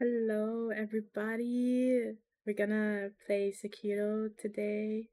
Hello, everybody. We're gonna play Sekiro today.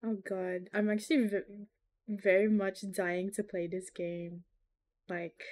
Oh god, I'm actually very much dying to play this game. Like,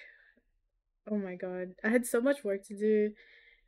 oh my god. I had so much work to do,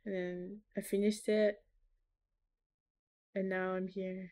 and then I finished it, and now I'm here.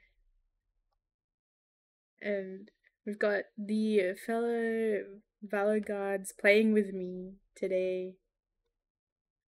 And we've got the fellow Valor Gods playing with me today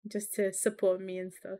just to support me and stuff.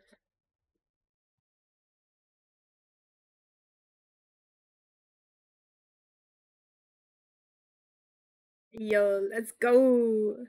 Yo, let's go.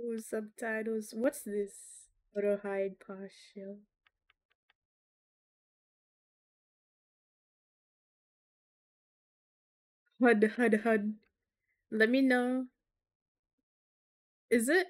Ooh, subtitles. What's this? Auto hide partial. HUD, HUD, HUD. Let me know. Is it?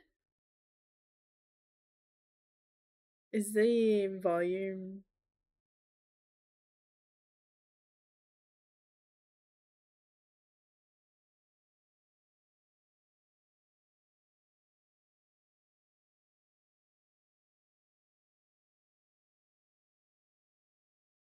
Is the volume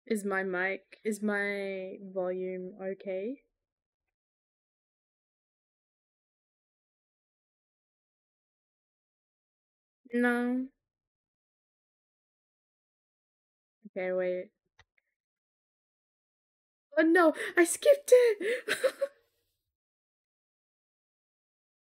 Is my mic, is my volume okay? No. Okay, wait. Oh no, I skipped it!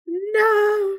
no!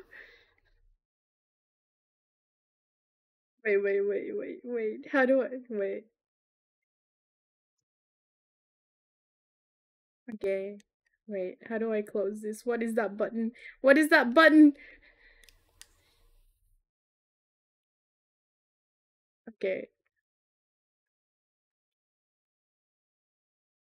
Wait, wait, wait, wait, wait. How do I wait? Okay. Wait, how do I close this? What is that button? What is that button? Okay.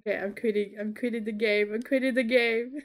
Okay, I'm quitting. I'm quitting the game. I'm quitting the game.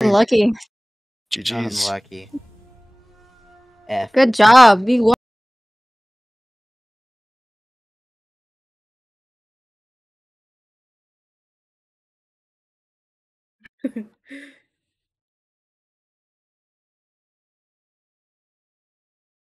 Lucky. GG's. Unlucky. F. Good job. We won.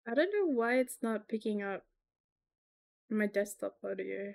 I don't know why it's not picking up my desktop audio.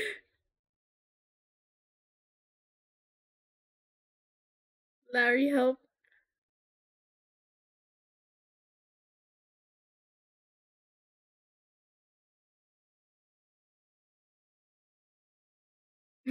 Larry, help.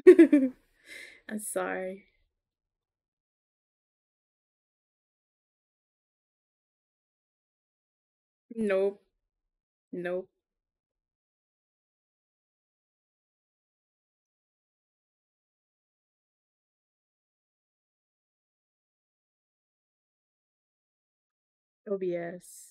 I'm sorry. Nope. Nope. OBS.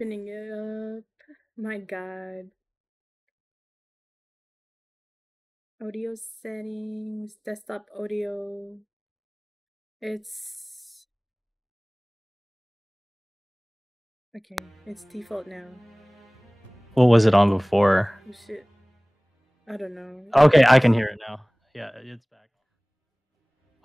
Opening it up. My god. Audio settings, desktop audio. It's okay. It's default now. What was it on before? Oh, shit. I don't know. Okay, I can hear it now. Yeah, it's back.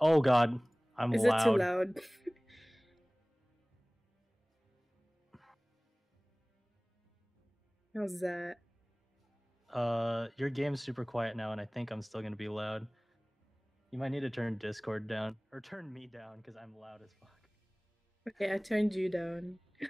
Oh god, I'm Is loud. it too loud? How's that? Uh, your game's super quiet now, and I think I'm still gonna be loud. You might need to turn Discord down or turn me down because I'm loud as fuck. Okay, I turned you down.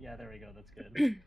Yeah, there we go. That's good.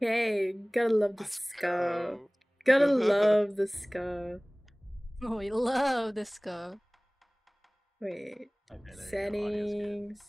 Okay, gotta love the Let's ska. go. Gotta love the ska. Oh, we love disco. Wait. Okay, there go. Settings.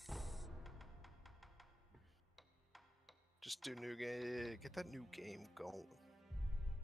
Just do new game. Get that new game going.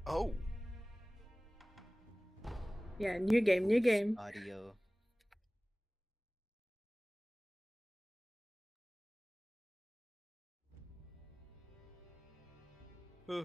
Oh, Yeah, new game, new game. Audio. Uh,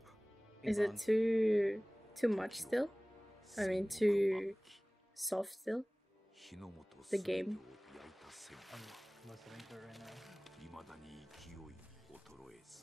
Is it too too much still? I mean, too soft still? The game.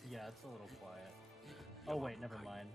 Yeah, it's a little quiet. Oh wait, never mind.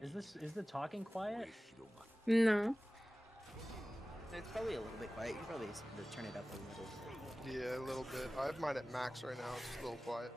Is this is the talking quiet? No. It's probably a little bit quiet. You can probably s- to turn it up a little. Bit. Yeah, a little bit. I have mine at max right now. It's a little quiet.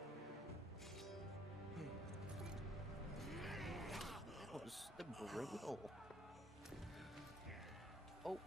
That was the brutal. Oh.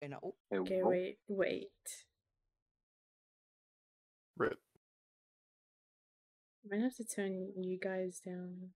And oh, Okay, wait, wait. Rip. I might have to turn you guys down.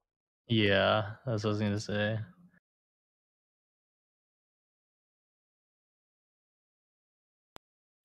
Yeah, that's what I was gonna say.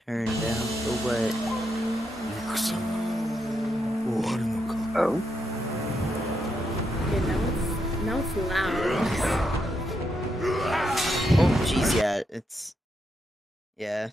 turn down for what? Oh, Okay, now it's now it's loud. Oh, jeez, yeah, it's. Yeah.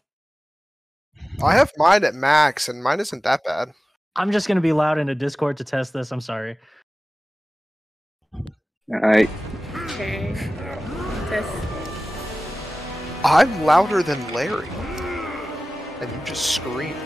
I have mine at max, and mine isn't that bad. I'm just gonna be loud in a Discord to test this. I'm sorry. alright. okay. Test. I'm louder than Larry, and you just screamed.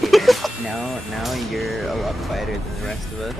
Now, now you're a lot quieter than the rest of us.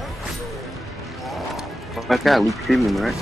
I got Luke streaming, right?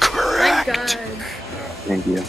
My Correct. god. Thank you.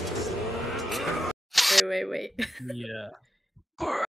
Wait, wait, wait. Yeah.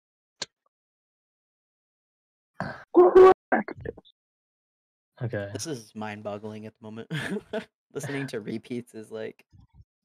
Okay. This is mind-boggling at the moment. Listening to repeats is like,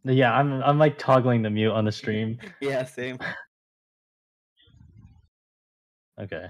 Yeah, I'm I'm like toggling the mute on the stream. yeah, same. Okay.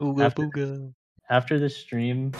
Ooga After- booga. After this stream,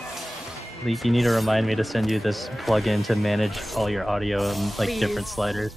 Leek, you need to remind me to send you this plugin to manage all your audio and like different Please. sliders.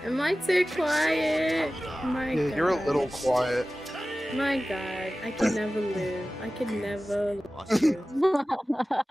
Am I too quiet? My Yeah, god. you're a little quiet. My god. I can never live. I can never live.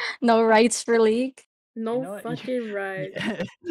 no rights for league. No know what? You- fucking right.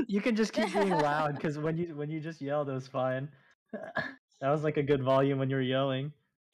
you can just keep being loud because when you when you just yelled, it was fine. that was like a good volume when you were yelling.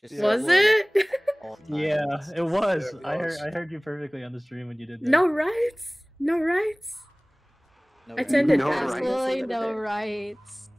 Yeah, Was well, it? Yeah, it was. it I heard was. I heard you perfectly on the stream when you did that. no rights. No rights. No, I it- turned it No down. rights. Absolutely Over no rights.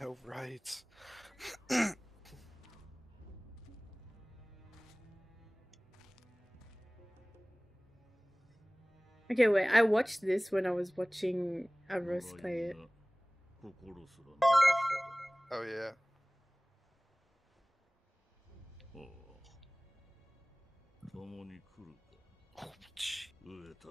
No rights. Okay, wait. I watched this when I was watching Aros play it. Oh yeah.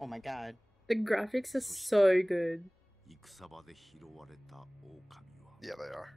Oh my god. The graphics are so good. Yeah, they are.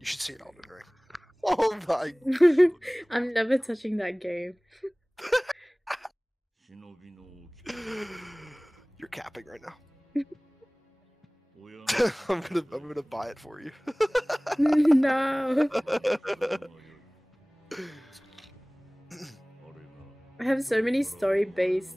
You should see it, Elden Ring. Oh my. I'm never touching that game. You're capping right now. I'm gonna I'm gonna buy it for you. no. I have so many story based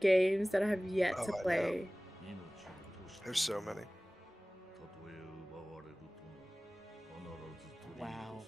games that I have yet Oh, to play. There's so many. Wow.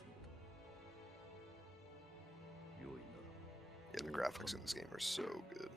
Yeah, the graphics in this game are so good.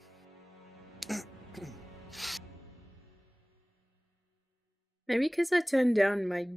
Maybe because I turned down my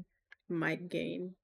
mic gain.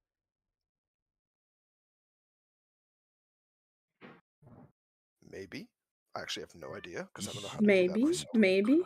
Maybe. I actually have no idea because I don't know how to do that Maybe. Maybe.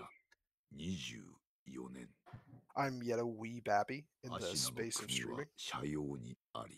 I'm yet a wee babby in the space of streaming.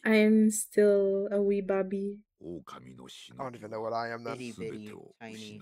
I am still a wee babby. I don't even know what I am then. Itty bitty, tiny.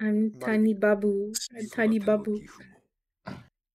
I'm Not tiny babu. A tiny babu.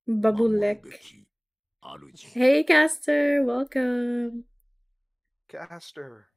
Babu lek. Hey, Caster, welcome. Caster.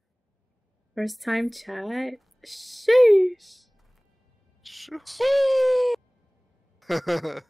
First time chat. Sheesh. Shoo.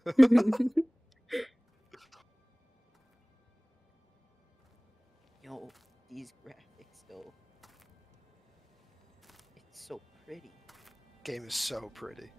Yo, these graphics though. It's so pretty. Game is so pretty.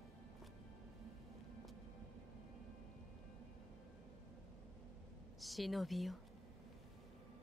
忍びよ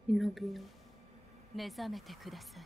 Inobio. 目覚めてください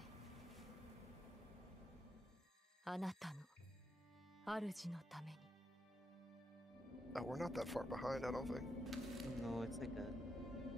あなたの主のために Oh, we're not that far behind, I don't think. No, it's like a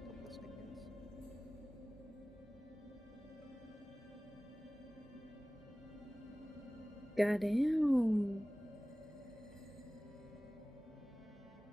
couple of seconds. Goddamn.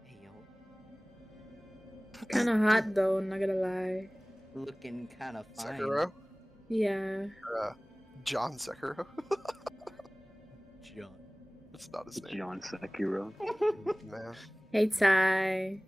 Hey yo, Kinda hot though, not gonna lie. looking kind of fine. Sekiro? Yeah. Or, uh, John Sekiro? John. That's not his name. John Sekiro. Man. Hey, Ty.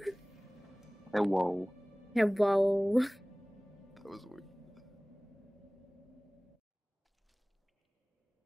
Hey, whoa. Yeah, whoa. That was weird.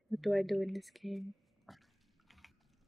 What do I do in this game?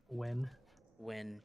When? When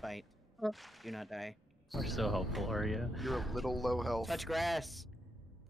fight, Oh. do not die. You're so helpful, Arya. You're a little low health. Touch grass.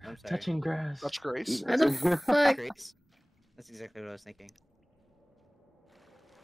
I'm sorry. Touching grass. Touch Grace? How the fuck? Grace. That's exactly what I was thinking.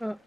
Oh.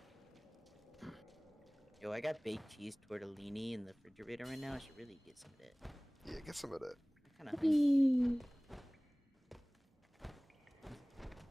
Yo, I got baked cheese tortellini in the refrigerator right now. I should really get some of that. Yeah, get some of that. Kind of. Whee.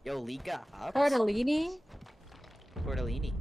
Yo, Lee got hops. Tortellini? Tortellini.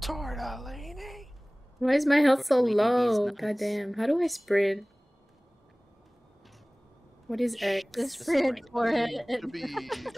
Tortellini! Why is my health so low? nuts. Goddamn. How do I sprint? What is X? Just Just sprint sprint. for it. Should be,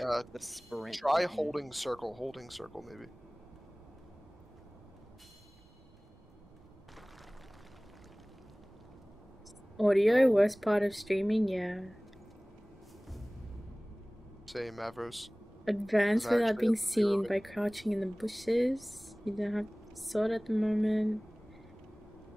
uh, The sprint. try holding circle, holding circle maybe. Audio, worst part of streaming? Yeah. Same, Mavros. Advance Because I without actually being have to do seen it. by crouching in the bushes. You don't have sword at the moment.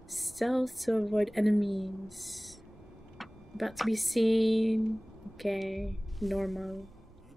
Stealth to avoid enemies. About to be seen. Okay. Normal.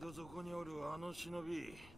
井戸底におるあの忍び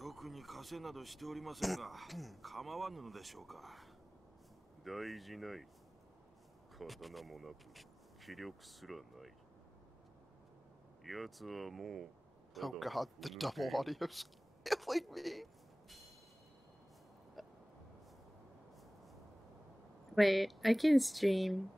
特に稼などしておりませんが構わぬのでしょうか大事ない 刀もなく気力すらない奴はもう Oh ただ god, the ふぬ double け audio's killing me. Wait, I can stream.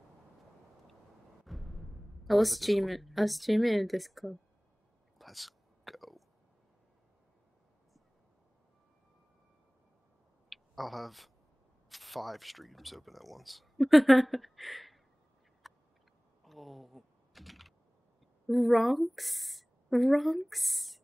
I will the stream Discord. it. I'll stream it in Discord. Let's go. I'll have five streams open at once. Oh, Ronks? Ronks?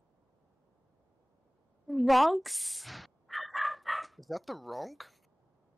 Ronks? Is that the wrong?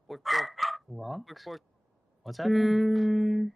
fork, fork, Wrong? fork, fork. What's happening? Mm,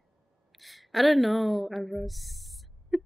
I don't know, Avros.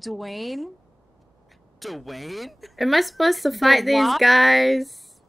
Dwayne? Dwayne? Am I supposed to fight these guys?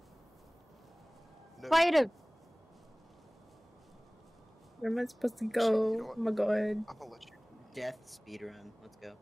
No. Fight him! Where am I supposed to know go? what? Oh my god. I'm gonna let you. Death speedrun. Let's go.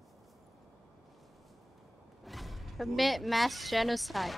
Commit mass genocide.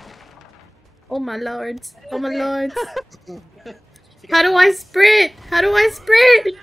Oh my lords. Oh my lords. How do I sprint? How do I sprint?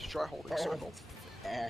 Just try holding Oh. circle. Eh.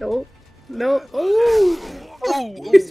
No. No. Oh. Oh, He's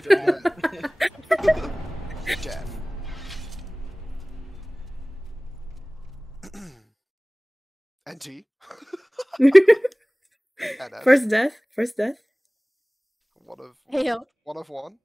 NT. First death. First death. One of Hey yo, one of one.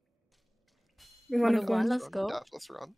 One of of one, one. let's Run, go. Death, let's run.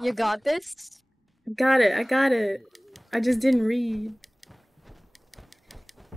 you got this? I got it. I got it. I just didn't read.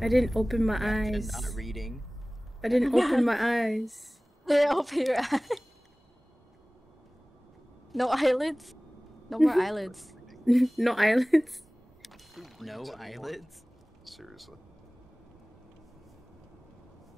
I didn't open my Imagine eyes. Not reading. I didn't open my eyes. They open your eye. No eyelids? No more eyelids. no eyelids. Who No eyelids. Seriously.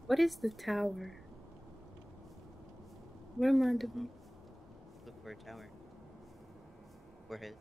What is the tower? What am I doing? Look for a tower. forehead.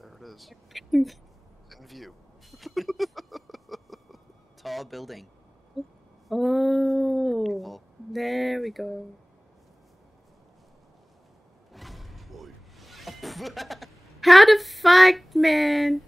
There it is. In view. Tall building. Oh, there we go. How the fuck, man?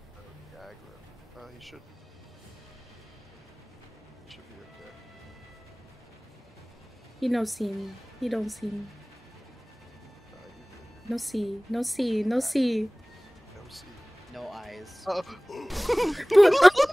He no see me. He don't see me. No see. No see. No see. No see. No eyes. Uh,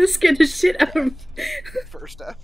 This scared the shit out of me. First step.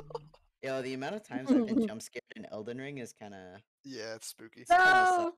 Yo, the amount of times I've been jump scared in Elden Ring is kind of Yeah, it's spooky. No.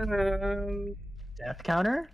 Um, Death counter?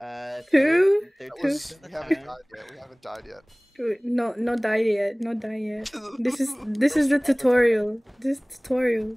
Uh, Two? third- third was, we haven't died yet. We haven't died yet. wait, no, no die yet. No die yet. This is this is the tutorial. This tutorial.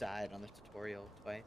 Died on the tutorial twice.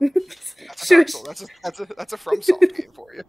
That's a, Shush. Dark Soul- that's a that's a that's a FromSoft game for you.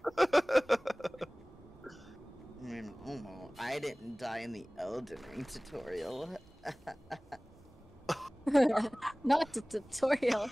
I mean, Omo, I didn't die in the Elden Ring tutorial. Not the tutorial.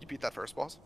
you beat that first boss.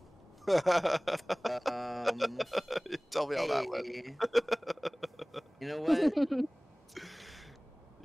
um, Tell me how that went. you know what?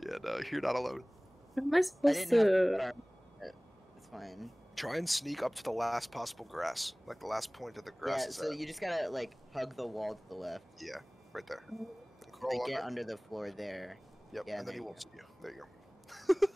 Yeah, no, you're not alone. How am I I supposed didn't have to? good It's fine. Try and sneak up to the last possible grass, like the last point of the grass Yeah, is so at. you just gotta like hug the wall to the left. Yeah, right there. And crawl Like, get under. under the floor there. Yep, yeah, and then there he you won't go. see you. There you go.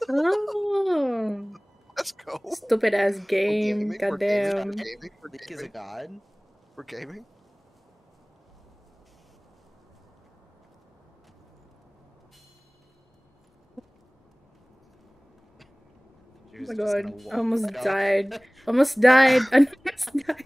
Oh, Let's go. stupid ass game. we're gaming, Goddamn. We're gaming. We're Link is a gaming. god. We're gaming. Oh my god, I almost died. Almost died. I almost died.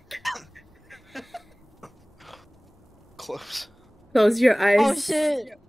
Close. Close your oh, eyes. Oh shit!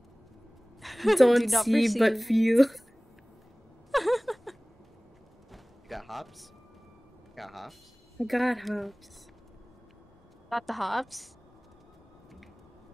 Don't Do not see but feel. You got hops? Got hops? I got hops. Got the hops.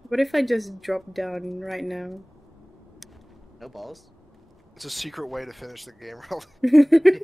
What if I just drop down right now? No balls? It's a secret way to finish the game. Raleigh.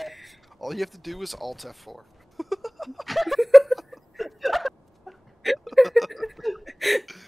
All you have to do is Alt F4.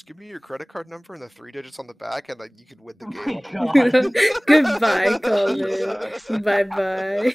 Just give me your credit card number and the three digits on the back, and like, you can win the game. Goodbye, Colin. bye bye.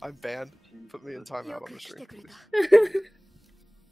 I'm banned. Put me in timeout on the stream. くれ please.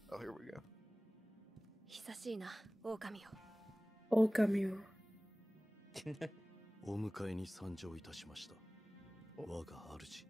た Oh, here we go. 久しいな狼よ Okami. お迎えに参上いたしました我が主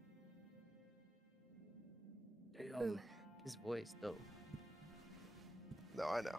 Um, his voice though. No, I know.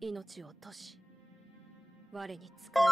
命を落とし我に使え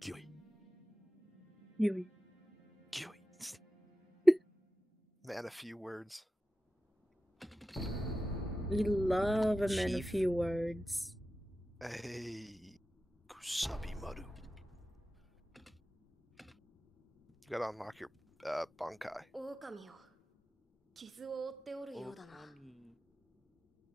ギョイ。ギョイ。ギョイ。man a few words. We love a Chief. man a few words. Hey, Kusabimaru. You gotta unlock your uh, Bankai. 傷を負っておるようだな.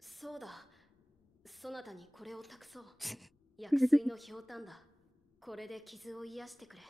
そうだそなたにこれを託そう 薬水のひょうたんだこれで傷を癒してくれ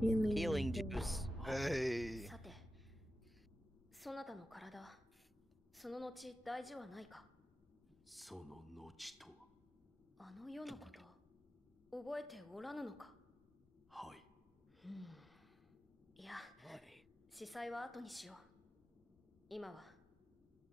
Healing. Juice. Hey. さてそなたの体その後大事はないか？その後とあの世のこと覚えておらぬのかははいいや司祭は後にしよう。今は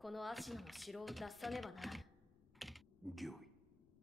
この芦野の城を脱さねばならぬ。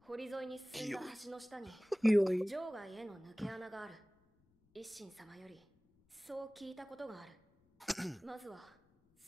堀沿いに進んだ橋の下に.場外への抜け穴がある。一心様よりそう聞いたことがある。まずは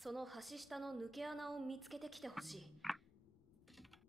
その橋下の抜け穴を見つけてきてほしい。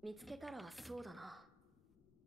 見つけたらそうだな。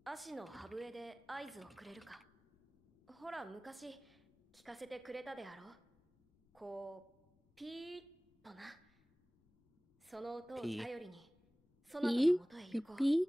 足の歯笛で合図をくれるか。ほら昔聞かせてくれたであろうこうピーッとなその音をピー頼りにそなたのピもとへピ行こうピ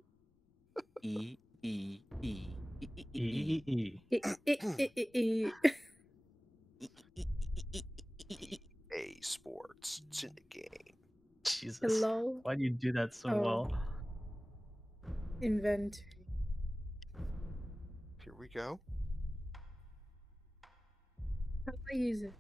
E E E E E E E E E. Eh, eh, eh, eh, eh. A sports. It's in the game. Jesus. Hello? Why do you do that so Oh. well? Inventory. Here we go. How do I use it?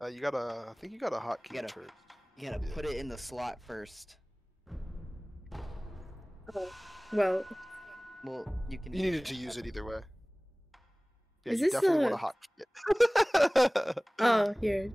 Uh, you gotta. I think you got a hotkey You gotta- first. You gotta Yeah. put it in the slot first. Oh, Well, Well, you can. You needed to use it either way. Yeah, Is you this definitely a- want a hotkey. oh, here.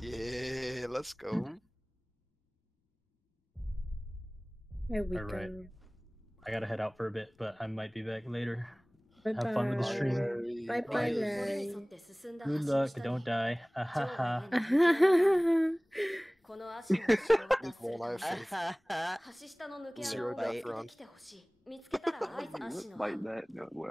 yeah, let's go. There we Alright. go. I gotta head out for a bit, but I might be back later. Bye Have bye. fun with the stream. Bye bye, guys. Good luck. Don't die. Ah,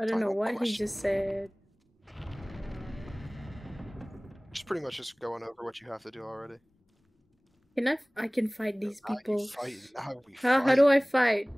I don't know what he just said. Just pretty much just going over what you have to do already. Can I? Can fight these people. How, how do I fight?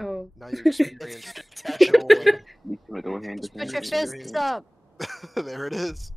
Oh. Now you experience Attack. joy. Can go hand Just put your hand. fists up. there it is.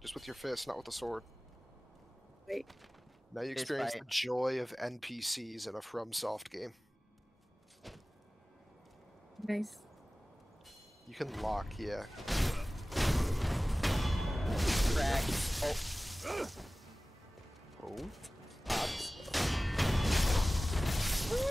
Just with your fist, not with the sword. Wait. Now you Fist experience fight. the joy of NPCs in a FromSoft game. Nice. You can lock, yeah. Crack. Oh, Oh.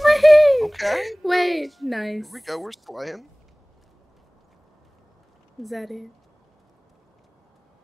Wait. Okay. Wait. Nice. Here we go. We're slaying Is that it?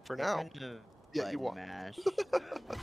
for I now. kind of Yeah, you button won.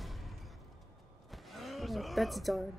Oh, that's dodge.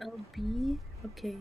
LB. Okay.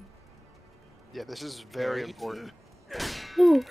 Yeah, this is very Very important. Ooh.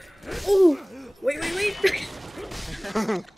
Ooh. Wait. Wait. Wait.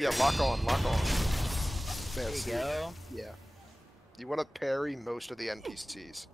Yeah, lock on, lock on. There you see, go. Yeah. You want to parry most of the NPCs.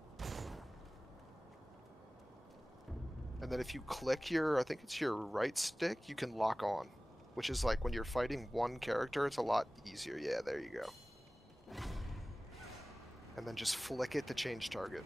And then if you click your, I think it's your right stick, you can lock on. Which is like when you're fighting one character, it's a lot easier. Yeah, there you go. And then just flick it to change target.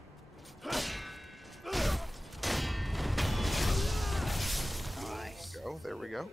Nice. Go, there we go.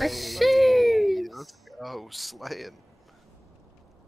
A Hey, sheep. let's go, slaying.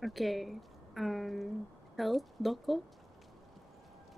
Okay. Um. Health. Doko.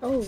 Oh.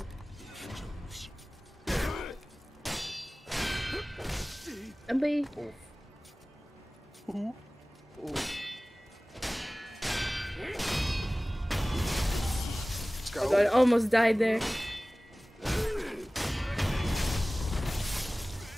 Let's Oh go. god, I almost died there.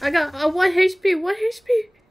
I got uh, one HP. One HP.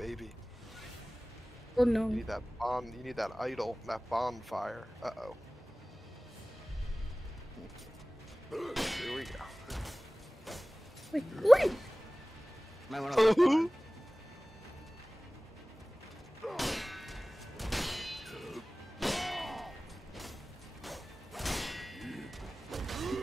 Baby. Oh no. You need that bond. You need that idol, that bonfire. Uh oh. Here we go. Wait. Wait. Might want to.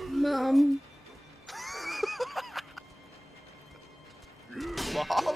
Mom. Mom.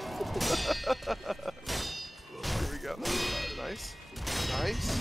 Here we go. Nice. Nice.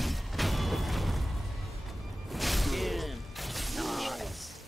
Nice.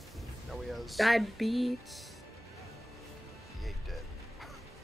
Now he has. Died beach. He ain't dead.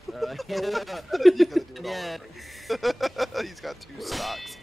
Uh, He's gonna do it Yeah. all. He's got two stocks.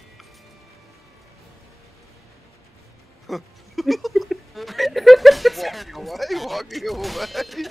Walking away, walking away.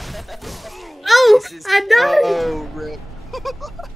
Oh, is- I died. Oh, rip.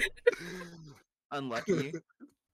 Unlucky.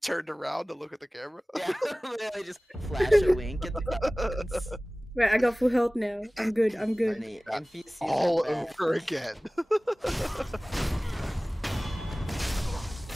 Turned around to look at the camera. Yeah, literally just flash a wink at the audience. Wait, I got full health now. I'm good. I'm good. Funny, NPCs All are bad. over again.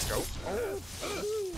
go. Oh,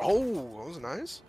oh that was nice.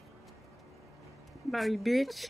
Mommy bitch.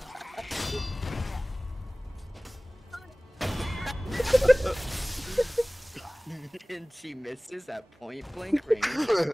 and she misses at point blank range.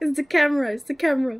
It's the camera. It's the camera.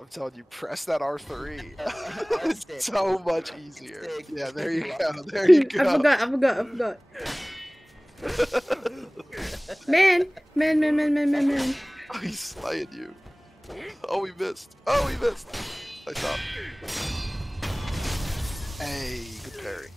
I'm telling you, press that R3. It's so much easier. Yeah, there you go. There you go. I forgot. I forgot. I forgot. Man, man, man, man, man, man, man. Oh, he's slaying you. Oh, he missed. Oh, he missed. I thought. Hey, good parry.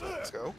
Let's go.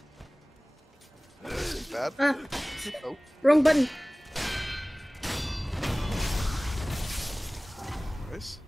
This is bad. Ah, Oh, wrong button. Nice.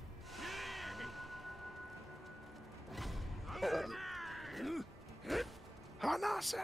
Hanase!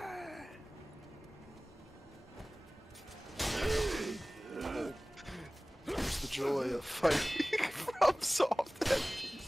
Here's the joy of fighting FromSoft enemies.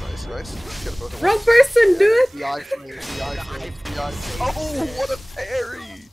Nice, nice. Get them both Wrong person, dude. The iframe, the iframe, the iframe. Oh, what a parry!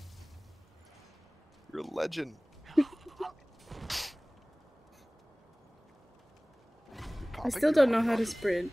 You're a legend. I still don't know how to sprint.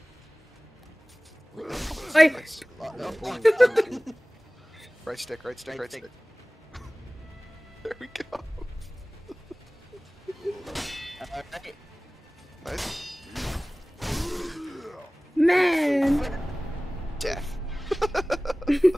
I Right stick, right stick, Right right stick. stick. There we go. Alright. Nice. man. Death.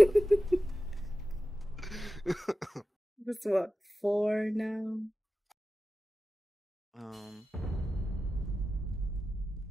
That's what four now. Um,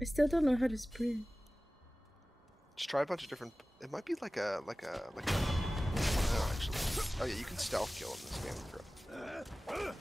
I still don't know how to sprint. Just try a bunch of different. It might be like a like a like a. No, actually. Oh yeah, you can stealth kill in this game.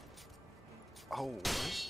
Oh, nice.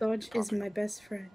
Dodge is my best friend.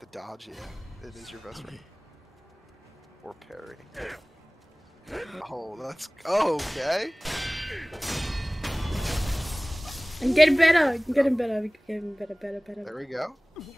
The dodge, yeah, it is your best friend. Or parry. Oh, that's okay. I'm getting better. I'm getting better. I'm getting better, better, There we go.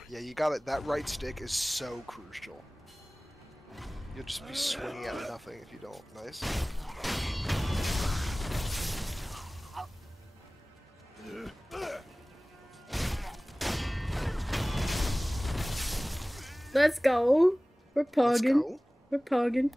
Yeah, you got it. That right stick is so crucial. You'll just be swinging at nothing if you don't. Nice. Let's go. We're pogging. go. We're pogging.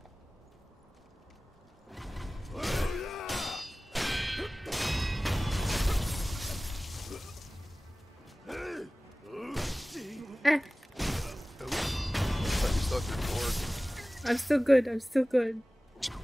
I'm still good. I'm still good.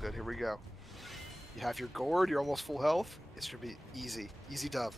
Good. Here we go. You have your gourd. You're almost full health. It should be easy. Easy dub.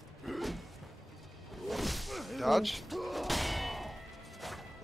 Dodge.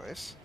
Nice.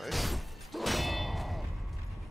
Nice. There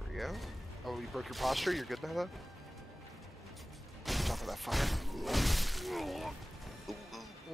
we go. Oh, you broke your posture? You're good now, though? Top of that fire.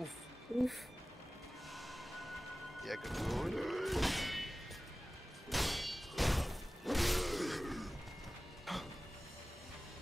Oof. Oof. Yeah, good gourd.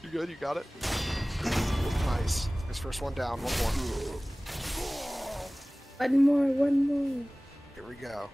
You good? You got it? Nice. His first one down. One more. One more. One more. Here we go.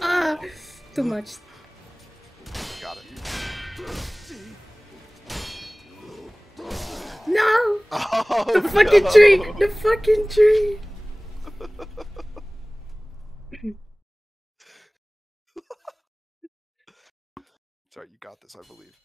Ah, too much. Got it. No. Oh, The fucking no. tree. The fucking tree. Sorry, you got this, I believe.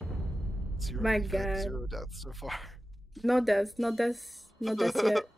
Zero, My God. Zero deaths so far. No deaths. No deaths. No deaths yet.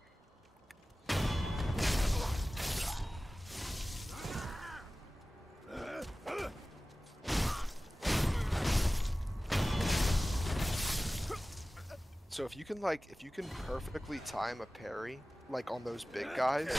So if you can like if you can perfectly time a parry like on those big guys,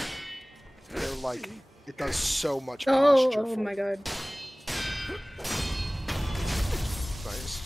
they're like it does so much. Oh, oh my god. Nice.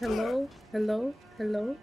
hello, hello, hello.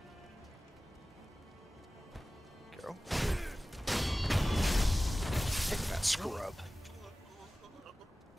Scrub.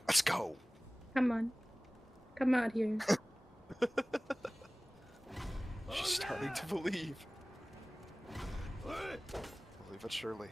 Let's go. Come on. Come out here. She's starting to believe. Believe it surely.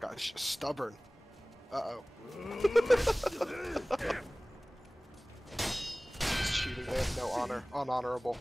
Gosh, stubborn. Uh cheating. They have no honor. Unhonorable.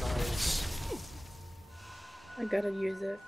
Nice. I gotta use it.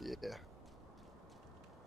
Yeah.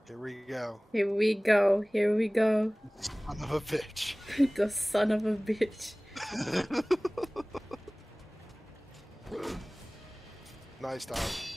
Here we go. Here we go. Here we go. Son of a bitch. the son of a bitch. nice time.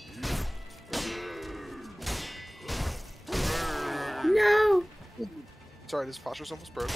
Sorry, this posture's almost broke.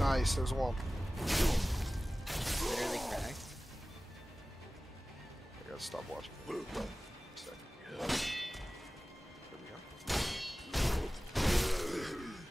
Nice, there's one. Literally cracked. I gotta stop watching. There we go.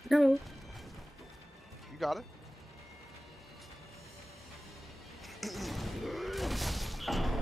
No. You got it.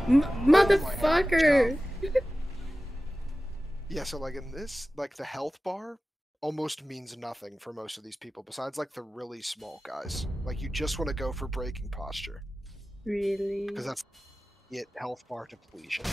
M- motherfucker! Yeah, so like in this, like the health bar almost means nothing for most of these people, besides like the really small guys. Like you just want to go for breaking posture really? because that's it health bar depletion.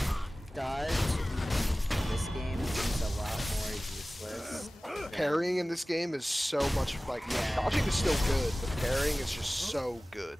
Dodge in this game seems a lot more useless. than- Parrying in this game is so much like Yeah. dodging is still good, but parrying is just so good.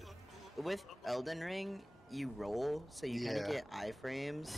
With Elden Ring, you roll, so you kind Yeah. of get iframes.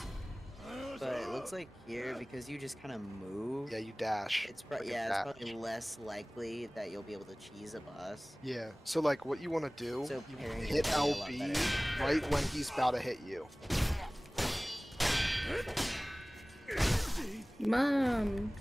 But it looks like here, because you just kind of move, Yeah, you dash. it's pro- like yeah, it's dash. probably less likely that you'll be able to cheese a boss. Yeah. So like what you want to do, So you hit probably a lot LB right when he's about to hit you. Mom!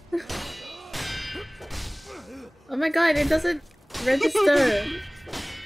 oh my god, it doesn't register!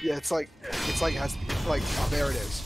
Yeah, it's like it's like has it's like oh, there it is.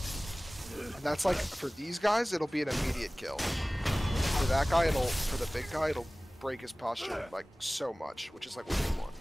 And that's like for these guys, it'll be an immediate kill. For that guy, it'll for the big guy, it'll break his posture like so much, which is like what we want.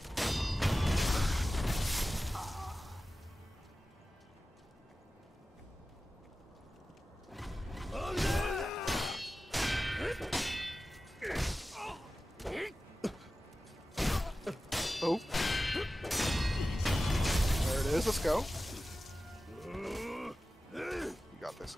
Oh. There it is, let's go. You got this.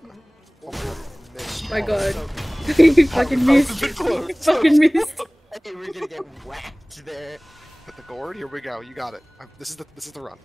Oh my god, missed. my Oh, god. so- you fucking missed. That was close. You fucking missed. Hey, we're gonna get whacked there. Hit the gourd. Here we go. You got it. I- This is the this is the run.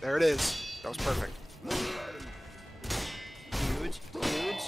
There it is. That was perfect. Huge, huge,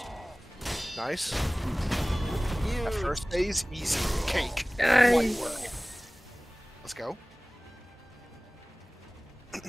Nice. huge. That first phase, easy. Cake. Nice. Let's go.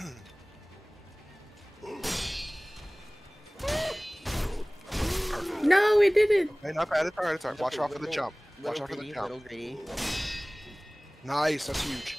No, we did it! Hey, not bad. It's alright. It's alright. Watch out for the jump. Watch out for the jump. Nice. That's huge.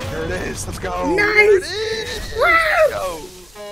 There it is. Let's go. Nice. is. Wow! Go.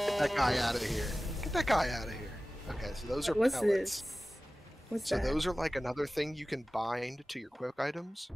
Get that guy out of here. Get that guy out of here. Okay, so those are What's pellets. this? What's So that? those are like another thing you can bind to your quick items,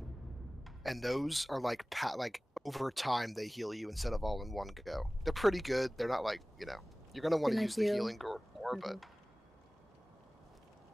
and those are like pa- like over time they heal you instead of all in one go. They're pretty good. They're not like you know you're gonna want to I use the healing gourd more, but mm-hmm.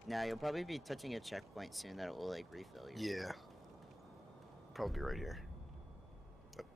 Now you'll probably be touching a checkpoint soon that will like refill you. yeah, probably right here.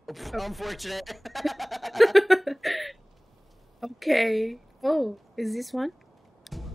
Unfortunate. okay. Oh, is this one?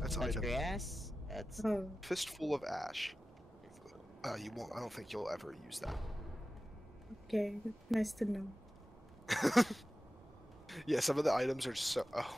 That's Touch item. grass. That's Oh, Fistful of ash. Uh, you won't. I don't think you'll ever use that. okay. Nice to know. yeah, some of the items are so. Oh,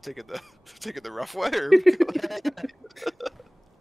taking the taking the rough way. Or...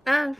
Oh.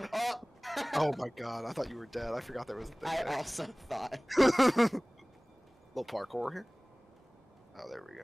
oh my god, I thought you were dead. I forgot there was a thing. I there. also thought. Little parkour here. Oh, there we go.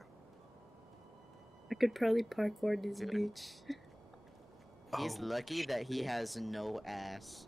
I could probably parkour this beach. He's Oh, lucky that he has no ass.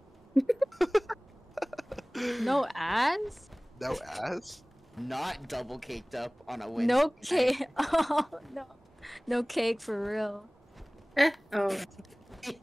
No ass? No ass? Not double caked up on a Wednesday. No cake. Oh no. No cake for real. Eh? Oh.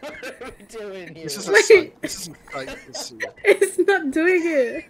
what are we doing here? This isn't Wait. sight. This isn't sight. This is- it's not doing it.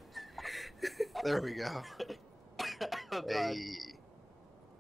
There we go. oh god. Hey.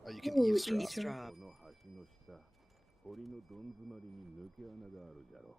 Oh, you can Ooh, eavesdrop. eavesdrop. この橋の下堀のどん詰まりに抜け穴があるじゃろ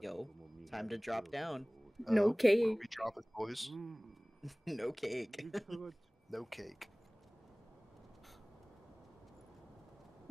Yo, time to drop down. No Oh, what cake. are we dropping, boys? うん no cake. 戦が No cake.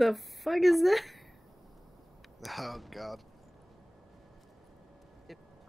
The fuck is that? Oh god.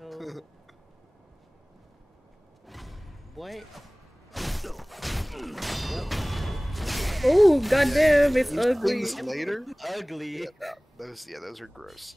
Oh. what? Oh goddamn, it's These ugly. later? Ugly. Yeah, no, those yeah, those are gross.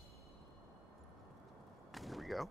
Here we go.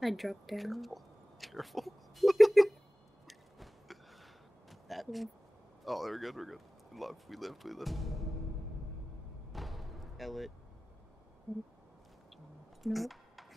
I dropped down. Careful. Careful. That Oh, we're good, we're good. We live, we lived, we lived. tell it. No.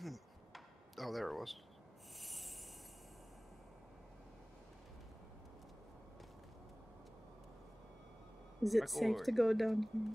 Oh, there it was. Is it safe Parkour. to go down here?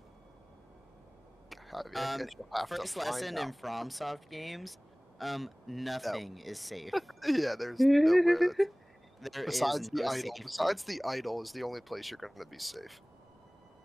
I, I Um, guess you'll have to First find lesson in out. FromSoft games. Um, nothing is safe. Yeah, there's nowhere that, There is besides the no idol. safety. Besides the idol is the only place you're gonna be safe.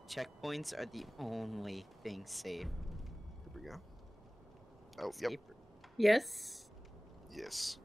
checkpoints are the only thing safe. Here we go. Oh, yep, Yes. yes.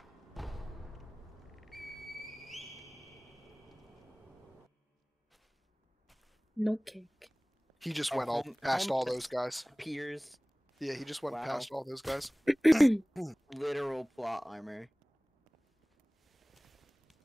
No cake. He just Our went all past all those guys. Appears Yeah, he just went Wow. past all those guys. literal plot armor.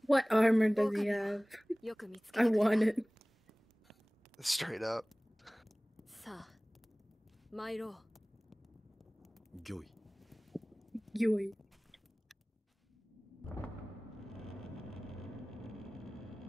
What armor does he have? よく見つけ I てくれた want it. Straight up. さあ参ろう御意 Yui.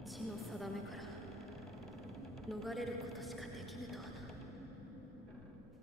地の定めから逃れることしかできぬとはな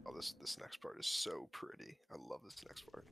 Oh, this this next part is so pretty. I love this next part.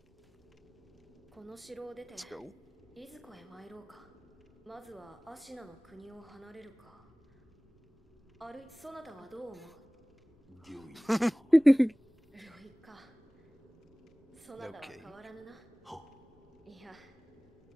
この城を出て Let's go. いずこへ参ろうか まずはアシナの国を離れるかあるいそなたはどう思う御意良いかそなたは Okay. 変わらぬないや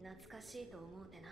懐かしいと思うてな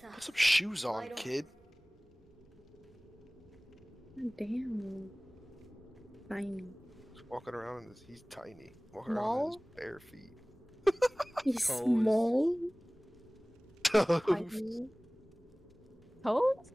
さ Put あ some shoes on, kid. Damn. Fine. Just walking around in this. He's tiny. Walking around in his Small? bare feet. He's Toes. small. Toes. Toes?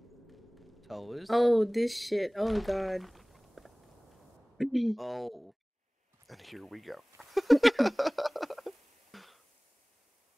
Toes? Oh, this shit. Oh, God. oh. And here we go.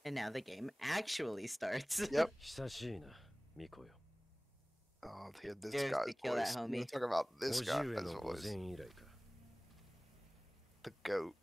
and now the game actually starts. Yep. Mikoyo. Oh, this There's guy. Kill voice. that homie. We're talking about this guy as always. The goat.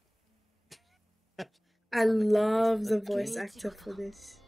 I love the voice actor for this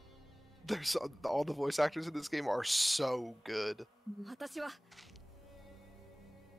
there's uh, all the voice actors in this game are so good. Watashiwa.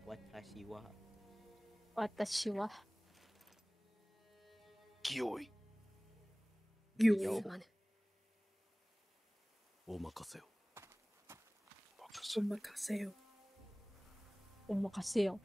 Watashiwa. Watashiwa. Gyoi. Yo. Omakaseo. Omakaseo. Omakaseo.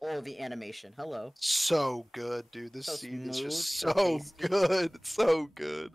Oh, the animation. Hello. So good, dude. This so scene smooth, is just so, so good. It's so good.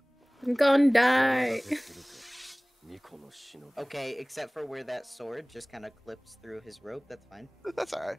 I'm gonna die. okay, except for where that sword just kind of clips through his rope. That's fine. That's alright.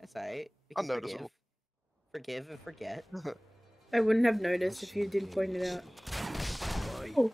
That's alright. Unnoticeable. Forgive. forgive and forget. I wouldn't have noticed if you didn't point it out. Oh.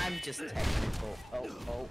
I'm just technical. Oh, oh.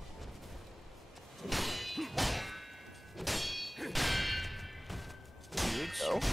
Huge.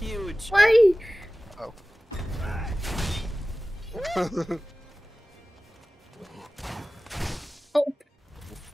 Huge. why? Oh, oh.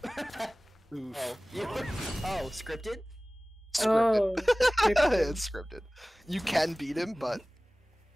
Oof. Oh, you- oh, oh, scripted? Scripted. oh. scripted. it's scripted. You can beat him, but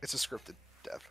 it's a scripted death.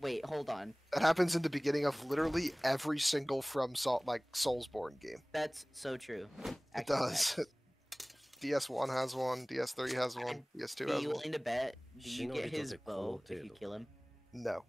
Wait, hold on. That happens in the beginning of literally every single FromSoft like Soulsborne game. That's so true. It does. DS1 has one, DS3 has one, DS2 has one. Are you willing to bet? Do you get his bow if you kill him? No.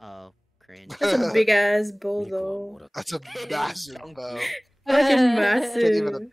Oh, cringe. That's a big ass bow though. That's a massive bow. That's massive.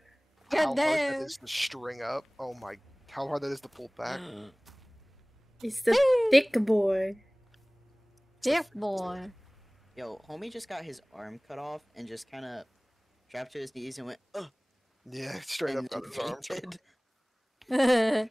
how hard that is to string up. Oh my, how hard that is to pull back. It's the thick boy. Thick boy. Yo, homie just got his arm cut off and just kind of dropped to his knees and went, ugh. Yeah, straight up and got his arm. cut fainted.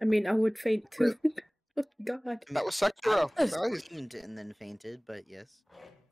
I mean, I would faint too. oh God. That was I Sekiro. Nice. and then fainted, but yes.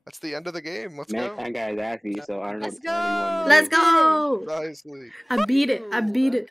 That's the end of the game. Let's Man, go. that guy's assy, so I don't know. Let's go! Let's go! Nicely. I beat it. I beat it.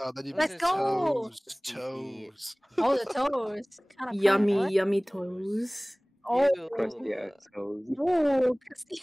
Oh, then you Let's go! Toes. Sneaky. Toes. Oh, the toes. Kinda fun, Yummy, what? yummy toes. Oh, Crusty ass toes. oh, Christy.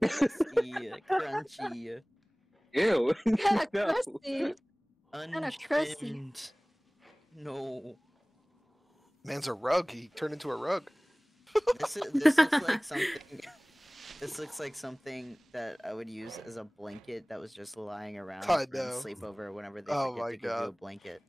Crusty, crunchy, Ew. Kinda no. crusty. Kinda crusty. No. Man's a rug. He turned into a rug. This, is, this looks like something. This looks like something that I would use as a blanket that was just lying around I for friends know. sleep over whenever they Oh forget my to give you a blanket.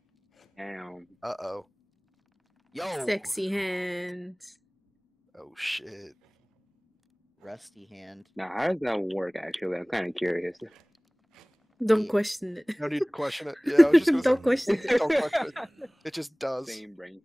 Damn. Uh oh. Yo, Sexy hands. Oh shit rusty hand. Nah, how does that work? Actually, I'm kind of curious. Don't question it. No need to question it. Yeah, I was just don't, say, question it. don't question it. It just does. Same brain.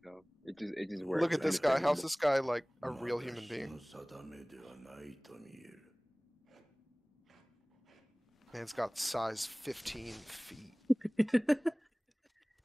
It just it just works. Look at this guy. How's this guy like a real human being? Man's got size 15 feet.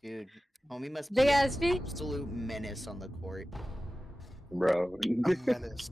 Dude, homie must be Big an ass feet. absolute menace on the court. Bro. a menace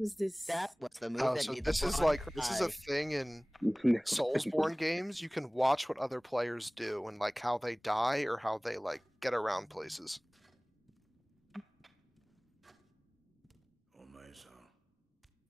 was this? That was the move. Oh, so this is like cry. this is a thing in Soulsborne games. You can watch what other players do and like how they die or how they like get around places.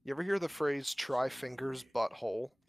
You ever hear the phrase "try fingers butthole"?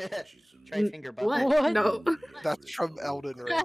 try finger butthole. What? No. That's from Elden Ring.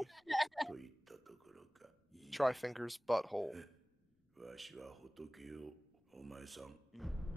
try fingers butthole.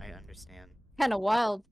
I understand. Kind of wild.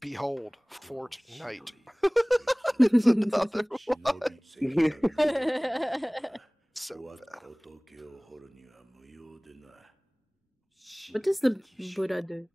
Behold, Fortnite. It's another one. so What does the Buddha do?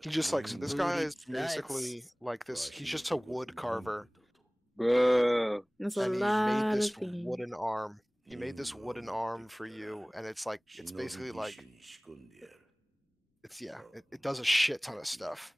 He just like so this guy is basically like this. He's just a wood carver. Bro. That's a and he made this of wooden arm He made this wooden arm for you, and it's like it's basically like 忍びに仕込んでやる it's yeah, it, it does a shit ton of stuff.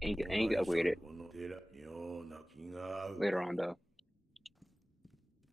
Ain't get ain't get upgraded この寺妙な気が合う later on though.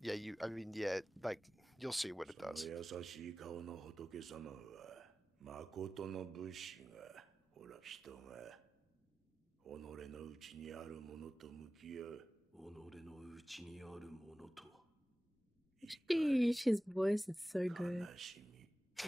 Yeah, you. I mean, yeah, like you'll see what it そ does. の優しい顔の仏様は誠の武士がほら人が己の内にあるものと向き合う己の内にあるものと Sheesh, his voice is so good.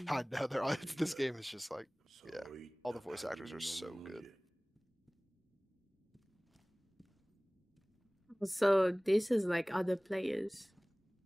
I know they're all, this game is just like yeah, all the voice actors are so good. So this is like other players.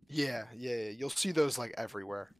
Yeah, yeah, yeah. you'll see those like everywhere.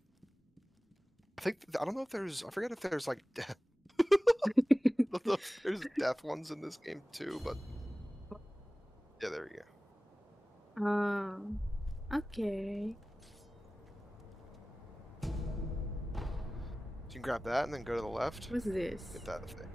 I think I don't know if there's I forget if there's like death. there's death ones in this game too, but yeah, there we go. Um okay. So you can grab that and then go to the left. What's this? Get that thing.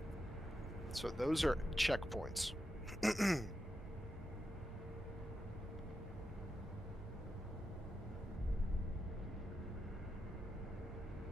So those are checkpoints.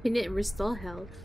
Can it restore health?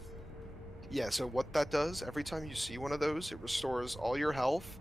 yeah, so what that does, every time you see one of those, it restores all your health.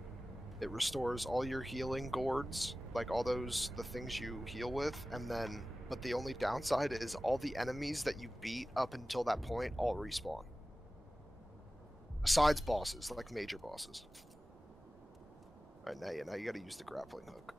It restores all your healing gourds, like all those the things you heal with, and then but the only downside is all the enemies that you beat up until that point all respawn. Besides bosses, like major bosses. Alright, now yeah, now you gotta use the grappling hook.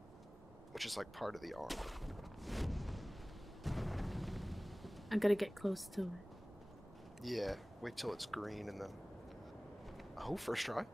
Which is like part of the armor. I gotta get close to it. Yeah, wait till it's green and then. Oh, first try.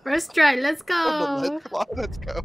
First try, let's go. Come on, let's go.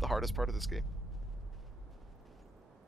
The hardest part of this game.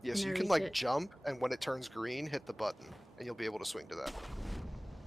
Yeah, so you can like it? jump, and when it turns green, hit the button, and you'll be able to swing to that.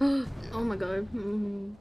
oh my god. Mm.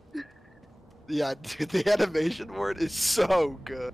Yeah, dude, the animation it is so good.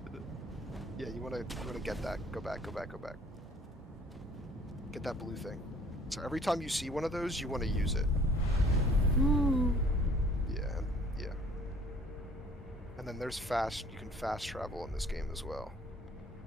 Yeah, you wanna you wanna get that. Go back, go back, go back. Get that blue thing. So every time you see one of those, you wanna use it. Oh. Yeah, yeah. And then there's fast. You can fast travel in this game as well,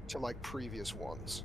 to like previous ones.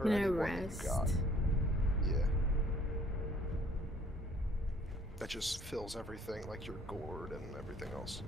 Or Can I that got. rest? Yeah. That just fills everything, like your gourd and everything else.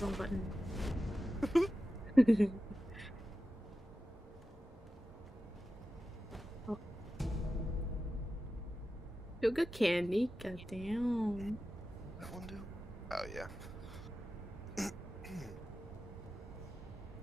Wrong button. oh. Sugar candy? Goddamn. That one do? Oh yeah.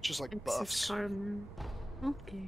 just like Excess buffs. Okay.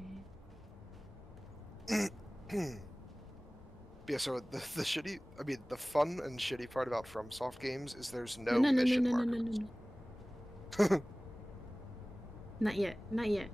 yeah, so the, the shitty, I mean, the fun and shitty part about FromSoft games is there's no, No, no, no, no, mission no, no, no, no, no. Not yet. Not yet.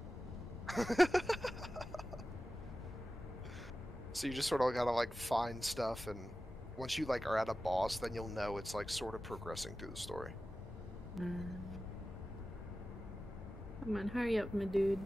so you just sort of gotta like find stuff, and once you like are at a boss, then you'll know it's like sort of progressing through the story. Mm. Come on, hurry up, my dude.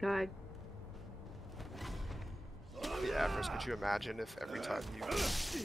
God. Yeah, Avros, could you imagine if every time you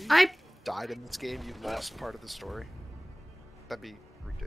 I died in this game, you lost part of the story? That'd be.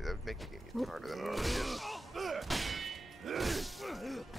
That would make the game even harder than it already is.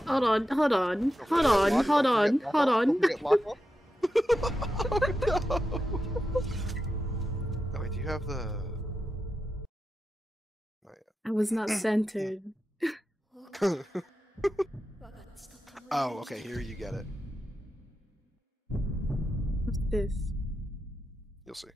Hold on, hold on, Don't hold on, hold on, hold on. don't forget lock up. oh no! Oh, wait, do you have the? Oh, I was not mm. centered. oh, okay. Here you get it. What's this? You'll see.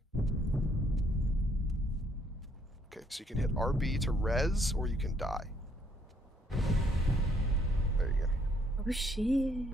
Okay, so you can hit RB to res, or you can die. There you go. Oh shit.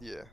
Yeah.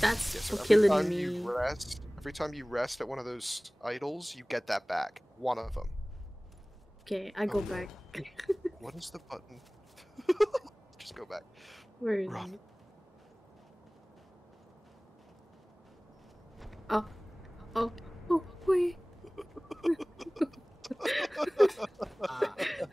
That's Yeah, so every killing time me. you rest, every time you rest at one of those idols, you get that back. One of them. Okay, I go Oh, no. back. What is the button? Just go back. Where is Run. it? Oh. Oh. Oh, wait.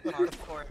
Hardcore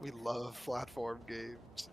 we love platform games.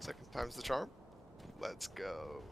Second time's the charm. Let's go.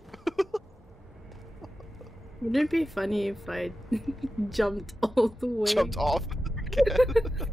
Wouldn't it be funny if I jumped all the way? Jumped off again.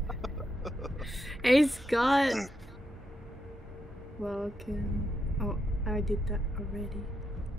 Hey, Scott! Welcome. Oh, I did that already.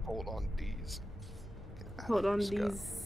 Hold on, these. Hold on, Scott. these.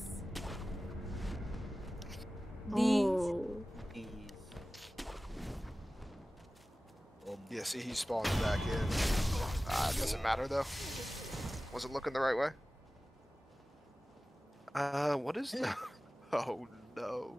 These. Oh. These. Yeah, see, he spawned back in. Ah, it doesn't matter though. Was it looking the right way? Uh, what is the... Oh no.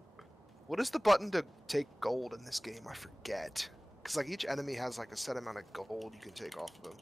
What is the button to take gold in this game? I forget. Because like each enemy has like a set amount of gold you can take off of them.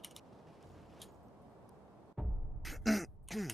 I'm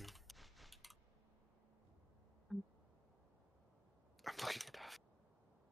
looking it up.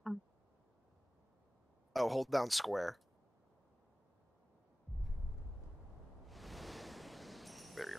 Um. Oh, hold down square. There you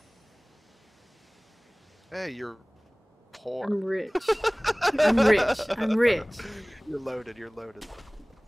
go. Hey, you're poor. I'm rich. I'm rich. I'm rich. You're loaded. You're loaded.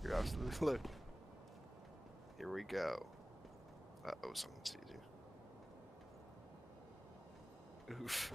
You're absolutely loaded. Here we go. Uh oh, someone sees you. Oof.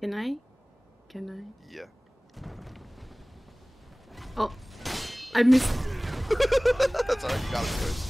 Can I? Can I? yeah. Oh. I missed. That's alright, you got it first.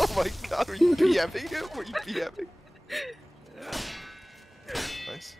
Oh my god, were you BMing him? Were you BMing? Nice.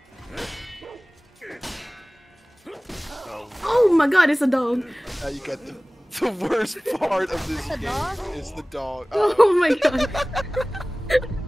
Oh, Oh my god, it's a dog. now you get the, the worst part of this The game dog? is the dog. Oh Uh-oh. my god.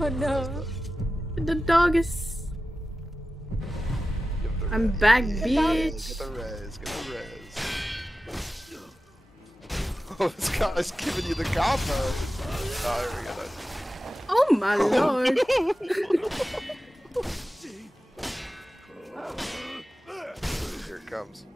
Oh no. The dog is. The I'm back, Yeah, bitch. Get the res, get the res. Oh, this guy's giving you the combo. Oh, there we go. Oh my oh, lord. Here it comes.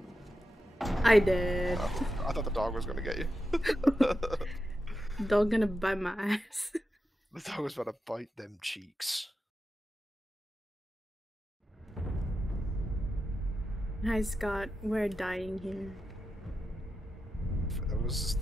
I did. I thought the dog was gonna get you. Dog gonna bite my ass. the dog was about to bite them cheeks. Hi Scott, we're dying here. It was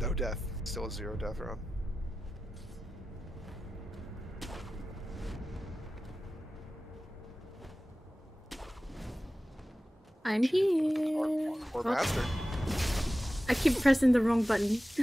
no death. Still a zero death round. I'm here. Or Oh, master. I keep pressing the wrong button.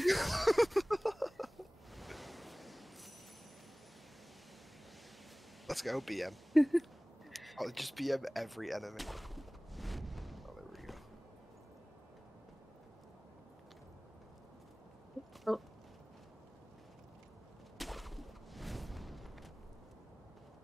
Let's go, BM. I'll oh, just BM every enemy. Oh, there we go. Oh.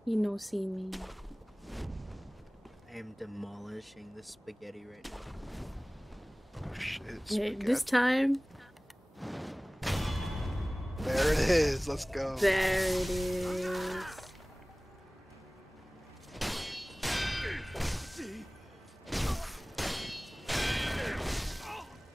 He no see me. I am demolishing the spaghetti right now. Oh shit, it's Okay, this time, There it is. Let's go. there it is.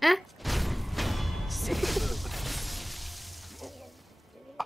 Eh,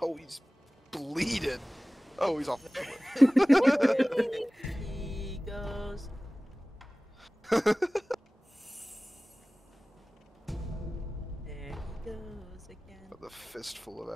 Oh, he's bleeding. Oh, he's off.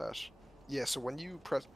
Fistful. Yeah. So when you press,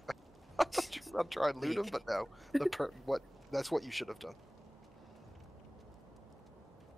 I'll try and loot him, but no. The per- what? That's what you should have done.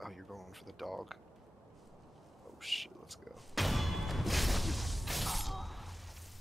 Oh, you're going for the dog. Oh shit. Let's go.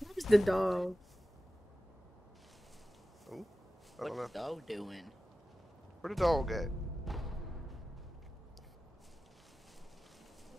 where's the dog? Oh, I don't know. What dog doing? Where the dog at?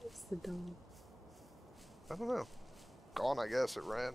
Where's the dog? I don't know. Gone, I guess. It ran.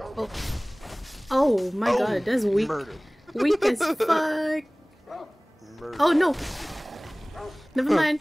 Oh. Oh, my Oh, god, that's weak. Weak as fuck. Oh no. Never mind.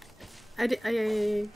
I did. I.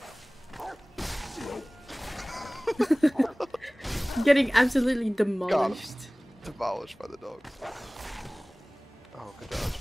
Getting absolutely demolished. Demolished by the dogs. Oh, good dodge.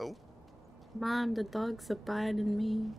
Oh, Mom, the dogs are biting me.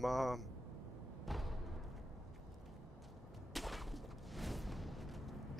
mom.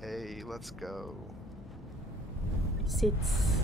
Hey, let's go. It sits.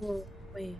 Whoa, wait.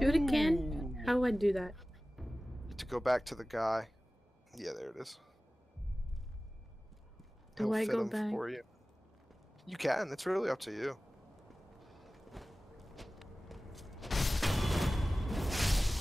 Do it again? How do I do that? to go back to the guy. Yeah, there it is. Do He'll I go back? for you? You can. It's really up to you.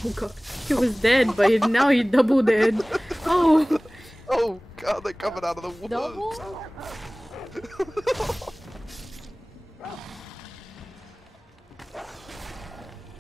Oh god. He was dead, but now he double dead. Oh! Oh god, they're coming out of the woods.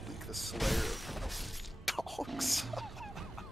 Leek the Slayer of dogs.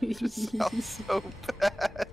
just sounds so bad.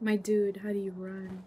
My dude, how do you run?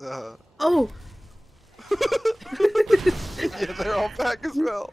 Uh, Oh! yeah, they're all back as well.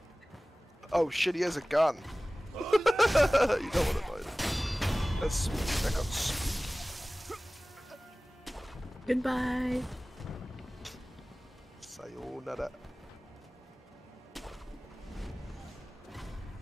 Oh shit, he has a gun. you don't want to fight it. That's sweet. That gun's sweet. Goodbye. Sayonara.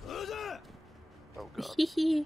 Oh god. Hee hee.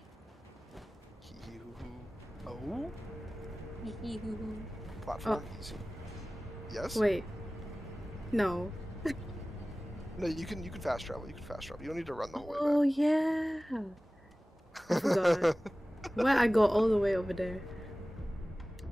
Hee-hee-hoo-hoo. Oh? Hee-hee-hoo-hoo. Platform oh. easy. Yes? Wait. No. No, you can you can fast travel. You can fast travel. You don't need to run the whole way Oh yeah. I forgot. Why I go all the way over there?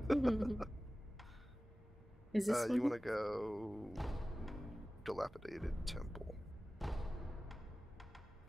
Is this uh, you want to go dilapidated temple.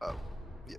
Oh, yeah.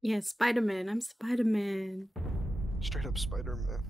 Yeah, Spider Man. I'm Spider Man. Straight up Spider-Man.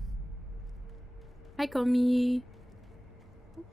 Hi, Komi.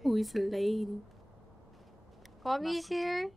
Oh, it's a lady. Kobe's here.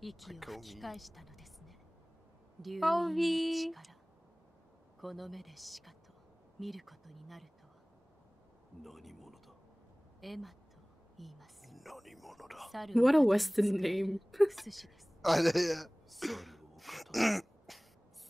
息を吹き返したのですね流コ人ビの力この目でしかと見ることになるとは何者だエマと言います何者だ猿を What a 盾に Western する name. 薬師です Ah, yeah. 猿を語る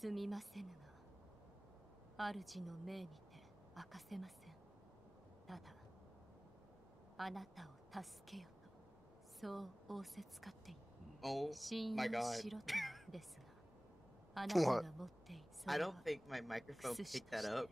すみませぬが主の命にて明かせませんただ あなたを助けよとそう仰せつかってい Oh 信 my 用 god. しろとですがあなたが持 What? っているそ I れ don't は think my microphone 薬師 picked と that して up.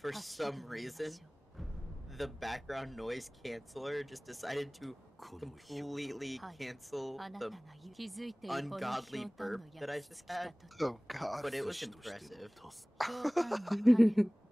For 助けて some もらいまし reason, ょう the background noise canceller just decided to この日 completely はい cancel あなた the が気づいているこの ungodly ひょうたんの burp that I やつ just 来た had. と Oh God. but it was 私としての impressive.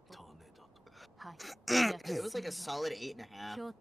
it was like a solid eight and a half. Oh,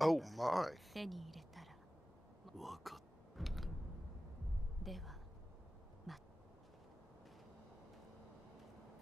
oh my.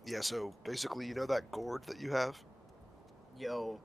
Yeah, so basically, you know that gourd that you have? Yo,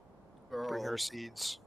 girl. Bring her seeds.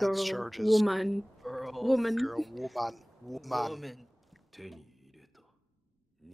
Girl, That's charges. Woman. Girl. Woman. Girl, woman. Woman. Woman.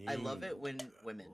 I love it when women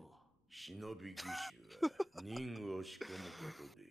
忍び義手は任を仕込むことで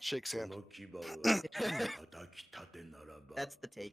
Shakes こ hand. の牙を叩き立てならば That's the take.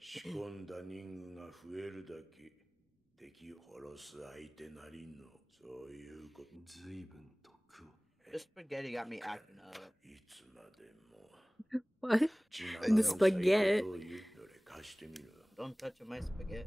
仕込んだ任務が増えるだけ敵を殺す相手なりのそういうこと随分と苦を This spaghetti got me acting up. いつまでも What? ち The なみに spaghetti. どういうどれ貸してみろ Don't touch my spaghetti.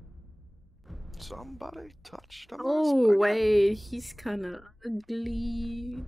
Somebody touched on Oh wait, he's kinda ugly.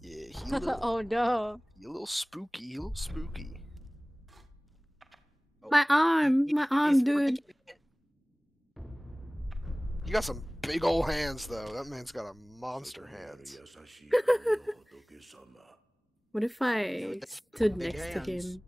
Yeah, he oh, little, Oh no. He a little spooky, he a little spooky. Oh, my arm, my arm, dude. You got some big old hands though. That man's got a monster hand. what if I stood next hands. to him?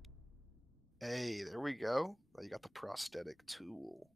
Hey, there we go. Now you got the prosthetic tool.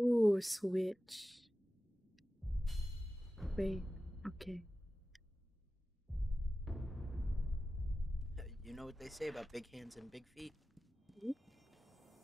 Ooh, switch. Wait, okay. Uh, you know what they say about big hands and big feet? Mm-hmm.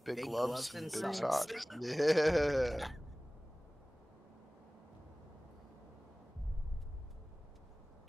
Big, Big gloves, gloves and and big socks. socks. Yeah.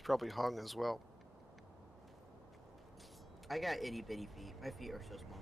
Probably hung as well. I got itty bitty feet. My feet are so small.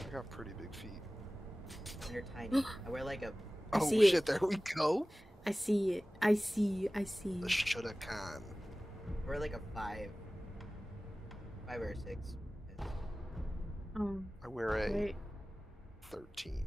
I got pretty big feet. And they're tiny. I wear like a oh, I oh see it. shit! There we go. I see it. I see. I see. The shoulda con. I wear like a five. Five or six. Oh, I wear a wait. thirteen.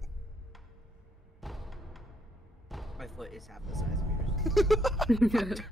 My foot is half the size of yours.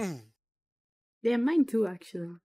yeah, mine too, actually.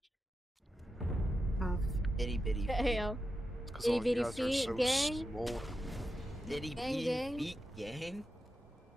Half. itty bitty. feet. Damn. Because all you Itty-bitty are feet, so gang. small. Itty Gang, bitty gang. feet, gang.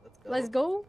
Let's go. Let's go.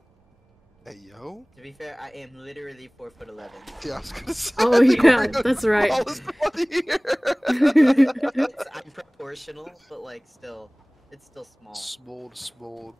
Hey yo. To be fair, I am literally four foot eleven. Yeah, I was gonna say. Oh, yeah, that's right. Tallest one here. It's- I'm proportional, but like still, it's still small. Small, small.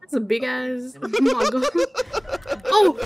That's a big ass. Oh my god. Oh,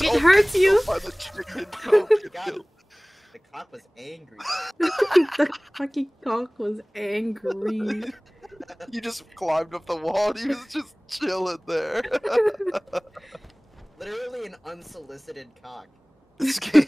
it hurts you. Oh, By the chicken coke. Got it. The cock was angry. the fucking cock was angry. You just climbed up the wall and he was just chilling there. Literally an unsolicited cock. this game,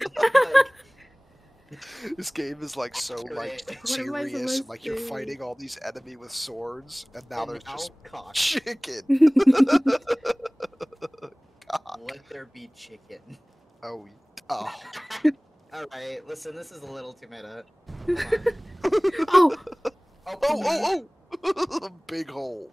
Like, this game is like so like Accurate. What am I serious. and, Like you're fighting all these enemy with swords, and now and there's just cock. chicken. God. Let there be chicken. Oh, oh. Alright, listen, this is a little too meta. oh, Oh, Oh, oh, oh! Big hole.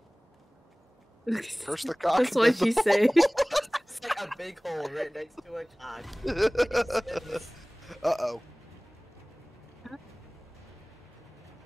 First the cock. that's what then she the. It's like a big hole right next to a cock. uh oh.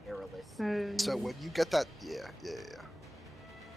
Hairless. So Um, when you get that, yeah, yeah, yeah.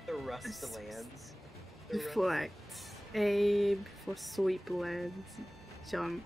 The rust lands. The rust- Reflect. A before sweep lands. Jump.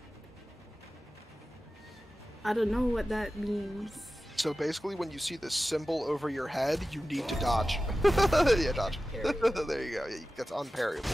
I don't know what that means. So basically, when you see the symbol over your head, you need to dodge. yeah, dodge. there you go. Yeah, that's unparryable.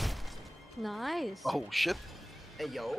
Nice. Oh shit. Hey yo,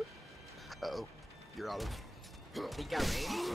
Uh oh, you're out of. he got range.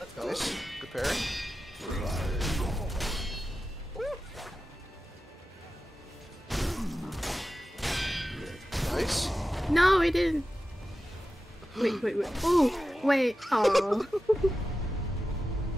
Let's go. Nice. Good parry. Nice. No, it didn't. Wait, wait, wait. Oh, wait. Oh,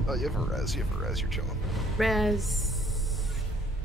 Oh, you have a res. You have a res. You're chilling. res.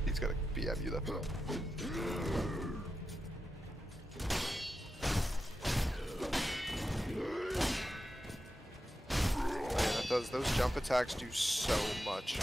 He's gonna BM you that does those jump attacks do so much.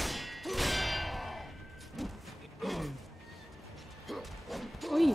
Oi.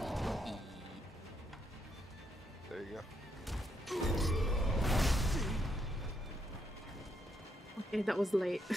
Okay, that was late.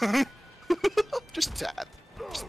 Just a tad. Just a.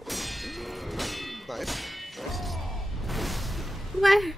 Nice. Nice. What?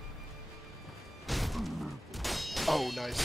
Oh, nice.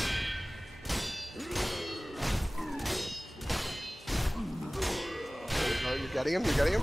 There you go. You're getting him. You're getting him.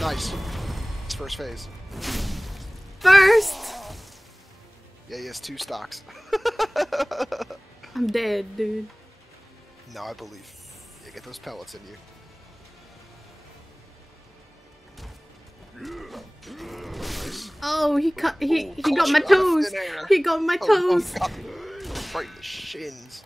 Nice. It's first phase. Yeah, he has two stocks. I'm dead, dude. no, I believe. Yeah, get those pellets in you. Oh, he cut. He Oh, he got my out of toes. He got my Oh, oh, toes. God. Right in the shins.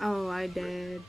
Oh, I did.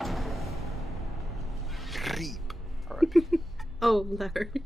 Creep. Alright. Oh, Larry.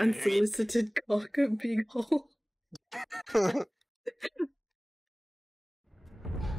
Unsolicited cock and big hole.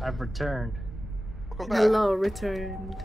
I've returned. Welcome back. Hello, returned.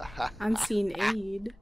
Unseen aid.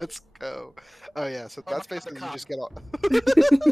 Let's go. Oh yeah, so that's basically you just get all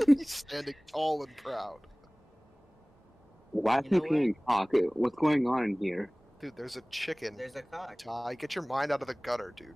He's standing tall and proud. Why You is know he what? playing cock? What's going on in here? Dude, there's a chicken. There's a cock. Ty, get your mind out of the gutter, dude.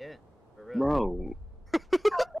Yeah, for real. Bro.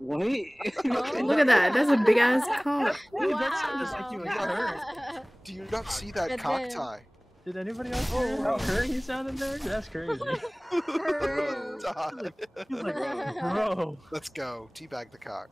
What? Oh, look at that. That's a big ass cock. Dude, that sounded like you got hurt. Do you not see that It cock did. tie? Did anybody else hear how hurt he sounded there? That's crazy. Ty. He's like, bro. Let's go. Teabag the cock.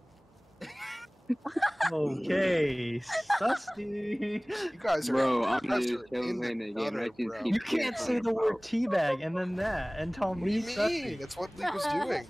Okay, Susty. You guys are Bro, I'm guys just are chilling in the in game. gutter, I bro. You can't say the word teabag and then that and tell What do me? Susty. That's what League was doing.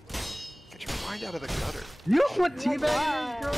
Get your mind out of the gutter. You know what teabag is, bro?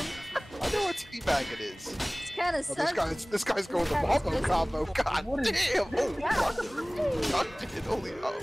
I know what teabag it is. It's kind of Oh, this guy's this guy's going the wombo combo. God What is- damn! Oh, fuck. God damn! Holy oh.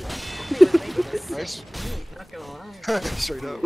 Nice. Not gonna lie. Straight up.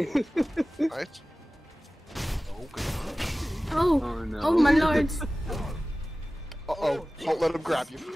nice. Oh god. Oh, Oh no. oh my lords. Uh oh. Don't let him grab you.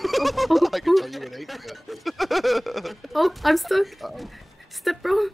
I can tell you it ain't good. Oh, I'm stuck. Uh-oh. Step bro.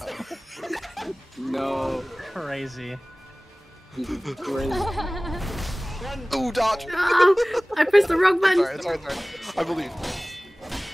No. Crazy. This is crazy. Ooh, dodge! Ah, I pressed the wrong It's button. alright, it's alright, it's alright. I believe.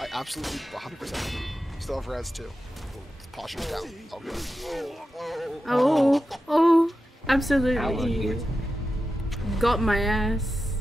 I absolutely 100% believe. Still have res too. Posture's down. All good. Oh, oh, How absolutely. Got my ass.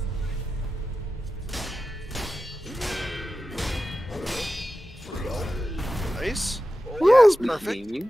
Nice. Woo! Yes, perfect.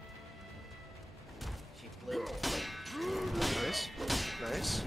Nice.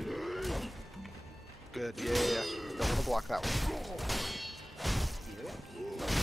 Good. Yeah, yeah, yeah. Don't want to block that one.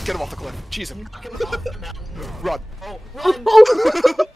Get him off the cliff. Cheese him. Run. Oh, Oh, run! oh.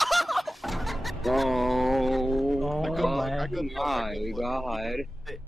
Oh, Oh I couldn't- my I couldn't- my god.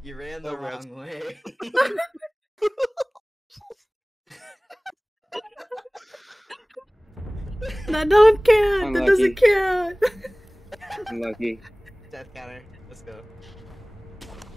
You ran the oh, No res. wrong way. that don't count. That doesn't count. Unlucky. Death counter. Let's go.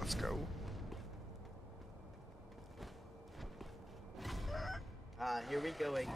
Let's go. Ah, here we go again.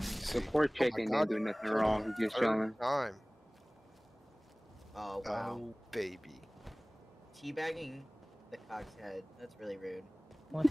Support chicken God. didn't do nothing wrong. He's just Third chilling. time. Oh wow. Oh, baby. Teabagging the cock's head. That's really rude. What?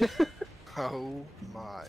Oh my.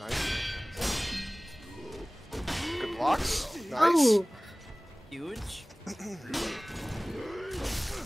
Nice. Good blocks. Nice. Oh, Huge.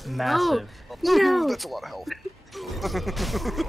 Massive. Oh, no. That's a lot of health.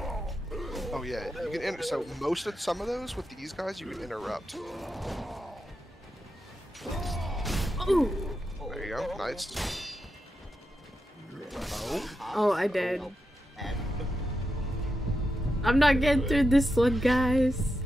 oh yeah, you can inter- so most of some of those with these guys you can interrupt. Oh. There you go, nice. Oh, Oh, I did. I'm not getting through this one, guys.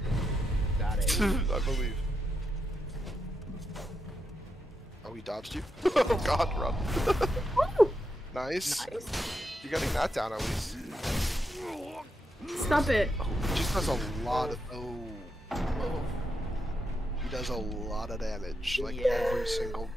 Got it. I believe. He dodged you. oh God, run. nice. You're getting that down at least. Stop it. Oh, He just does a lot of oh. He does a lot of damage, like Yeah. every single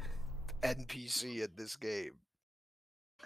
NPC in this game.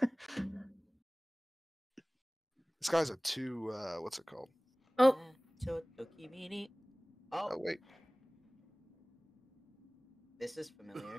this guy's a two. Uh, what's it called? Oh, Chotokimini. Oh Oh, wait, this is familiar.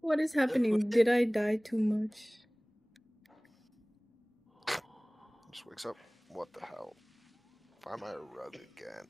What is happening? Did I die too much? Just wakes up. What the hell? Find am rug again?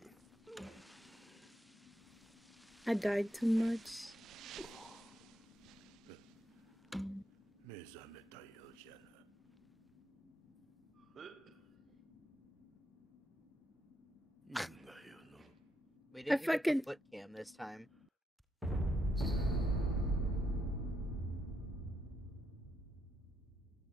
I died too much. I fucking foot cam this time.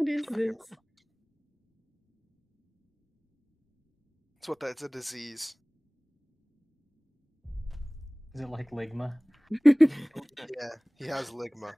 What is this? It's what that's a disease. Is it like Ligma? Yeah, he has ligma.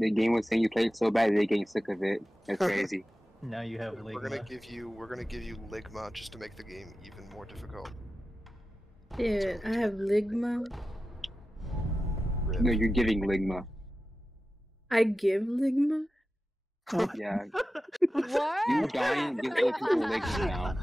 The game was saying you played so bad they're getting sick of it. That's crazy. Now you have Ligma. We're gonna give you. We're gonna give you ligma just to make the game even more difficult. Yeah, I have Ligma. Rip. no, you're giving Ligma. I give Ligma? Yeah. What? You dying gives other people Ligma now.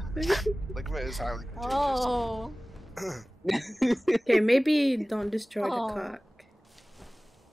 Ligma is highly contagious. Oh. Okay, maybe don't destroy Oh. the cock.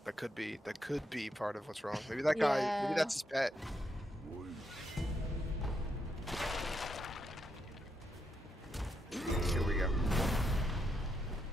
That could be. That could be part of what's wrong. Maybe that guy. Maybe that's his pet. Here we go.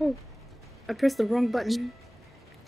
Oh, I pressed the wrong button.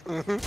Mm-hmm.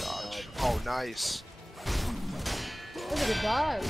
Dodge. Oh, nice. Look at the dog.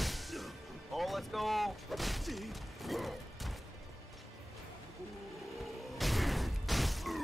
Oh, let's go.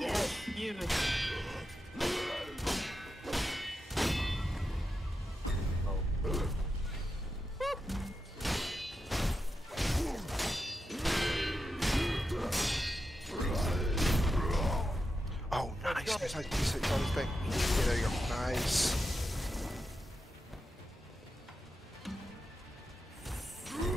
Yes, huge.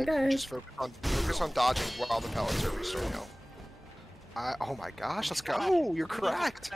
My pellets. God. Just focus on focus on dodging while the pellets are restoring health. I, oh my gosh, let's go! Oh, you're correct.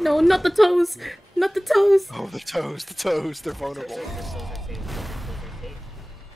No, not the toes! Not the toes! Oh, the toes, the toes, they're vulnerable.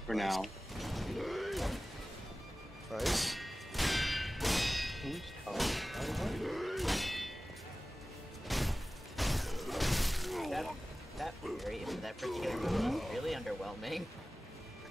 For now.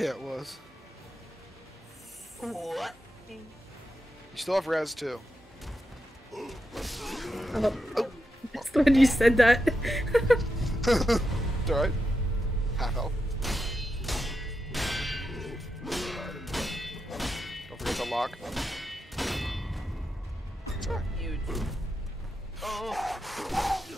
Yeah, it was. What? You still have res too. Oh, oh. that's when you said that. It's alright.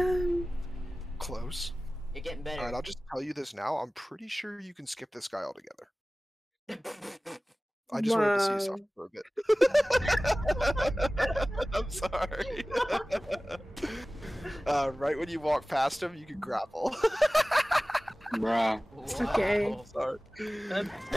No. close. You're getting better. All right, I'll just tell you this now. I'm pretty sure you can skip this guy altogether. I just wanted to see you suffer Wow. for a bit. I'm sorry. uh, right when you walk past him, you can grapple. Bruh. Okay. Wow. sorry. Um,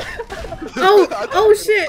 oh, oh shit.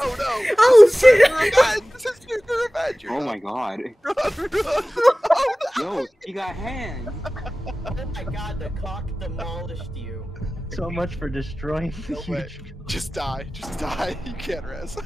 Oh no! Oh shit. Revenge! This is your revenge! Oh my god. Run, run. Oh no! Yo, he got hands. Oh my god, the cock demolished you. So much for destroying the No way. huge. Just die. Just die. You can't rest.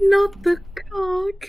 Not the cock.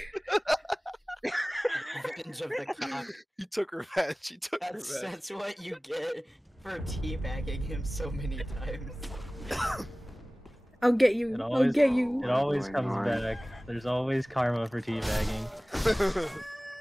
Revenge of the cock. he took revenge. He took That's revenge. that's what you get for teabagging him so many times. I'll get you. It I'll get you. It always going comes on? back. There's always karma for teabagging.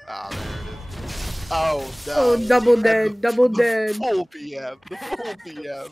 ah, there it is. Oh no! Oh, double The- dead, double the dead. Full PM. The full PM.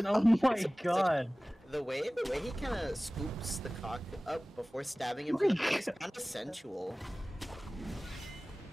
oh my god. The way the way he kind of scoops the cock up before stabbing him in the face kind of sensual.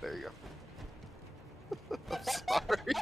There you go. I'm sorry.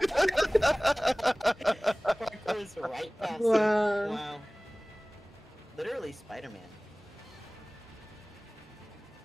Goes right past him. Wow. Wow. Literally Spider-Man.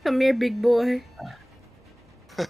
Come here, big boy.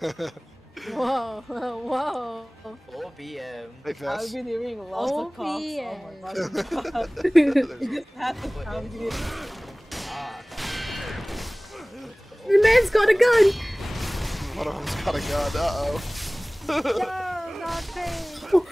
Whoa, whoa. Full BM. I've been hearing lots Oh, of coughs. Oh my gosh. You just had to What come here. Ah. The man's got a gun. One of them's got a gun. Uh oh. No, not fair.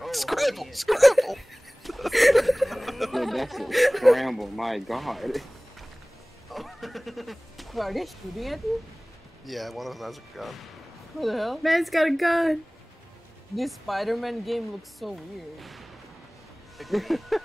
Oh, Scramble! Scramble! Yo, that's a scramble. My god. Wait, Are they shooting at you? Yeah, one of them has a gun. What the hell? Man's got a gun. This Spider-Man game looks so weird.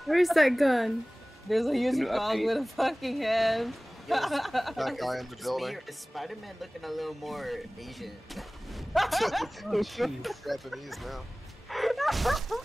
Where's that gun? There's a huge New dog with a fucking hand. Yes. That guy in the Is building. Spider- Is Spider-Man looking a little more Asian? Oh, jeez. Japanese now.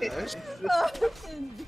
Nice. Oh,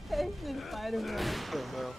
Jason Spider-Man. Oh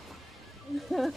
no.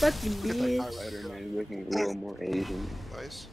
Fucking bitch. Spider Man looking a little more Asian. Nice.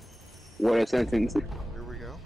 What a sentence. Here we go.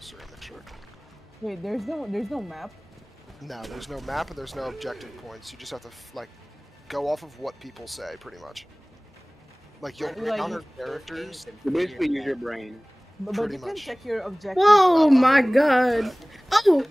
Sorry, make sure. Wait, there's no, there's no map. No, there's no map and there's no objective points. You just have to like go off of what people say, pretty much. Like you'll Like- encounter characters. So basically, use your brain. But, but Pretty you can much. check your objective. Whoa, my god. Oh,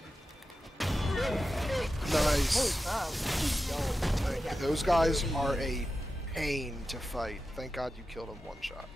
Nice. Holy crap. Those guys are a pain to fight. Thank God you killed him one shot.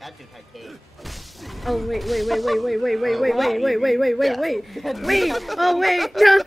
That dude had cake. oh wait, wait, wait, wait, wait, wait, wait, wait, wait, wait, wait, wait, wait, wait, Dead wait. man. Oh wait, no. Uh,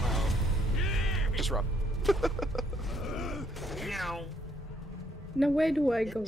well, Just run. Now where do I go?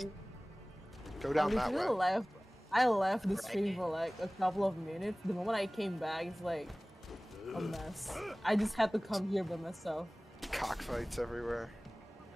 Go I down that literally way. left. I left the stream Right. for like a couple of minutes. The moment I came back, it's like a mess. I just had to come here by myself. Cockfights everywhere.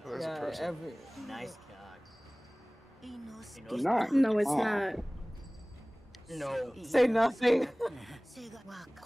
Oh, there's a yeah, person. every. nice cock. It's not. No, it's Oh. not. No. Say nothing.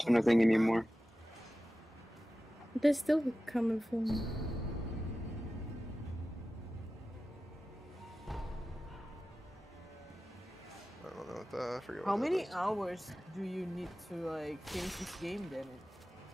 Nothing anymore. They're still coming for me. I don't know what the, I forget How what many is. hours do you need to like finish this game then?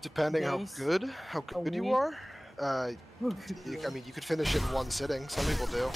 Depending how good, how good you are. Uh, you, I mean, you could finish it in one sitting. Some people do.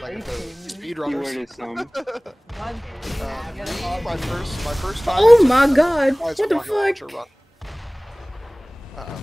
Like at the speedrunners. Um, my first, my first time. Oh my god! What the fuck? Uh -oh.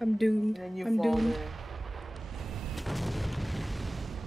I'm doomed. I'm doomed. In.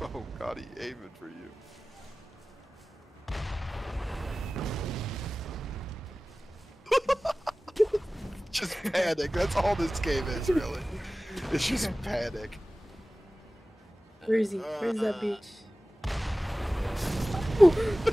Oh god, he aimed for you. just panic. That's all this game is, really. It's just panic. Where is he? Where's that uh, bitch?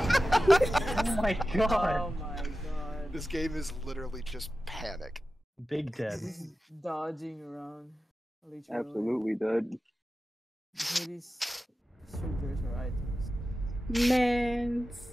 Oh my oh god. Oh my god. This game is literally just panic. Big dead. Dodging around. I'll let you know. Absolutely, dude. These shoulders or items. Mans.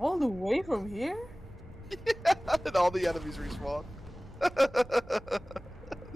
All the way from here? Yeah, and all the enemies respawn.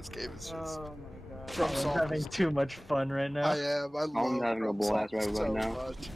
This game is just. Oh my god. From I'm Salt having too much fun right now. I am. I love having a From blast Salt right so now. much.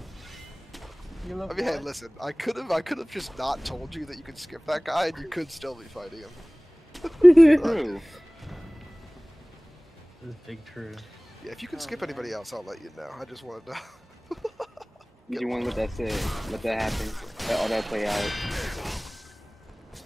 You look I mean, hey, listen. I could have. I could have just not told you that you could skip that guy, and you could still be fighting him. True. This is big true. Yeah, if you can Oh, skip man. anybody else, I'll let you know. I just wanted to. You want to let that sit, let that happen, let all that play out.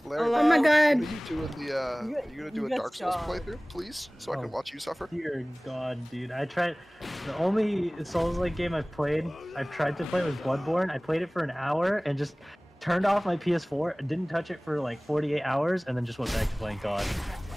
Larry, Oh my are God. you doing the? Uh, You are you gonna you do a Dark Souls shot. playthrough, please, so I Oh. can watch you suffer? Dear God, dude. I tried. The only Souls-like game I've played, I've tried to play was Bloodborne. I played it for an hour and just turned off my PS4, didn't touch it for like 48 hours, and then just went back to playing God.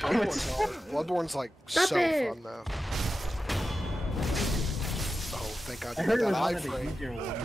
Bloodborne's, Bloodborne's like Stop so it. fun though. Oh, thank God I you heard got it was that one of the easier ones.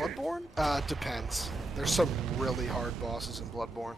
Bloodborne? Uh, depends. There's some really hard bosses in Bloodborne.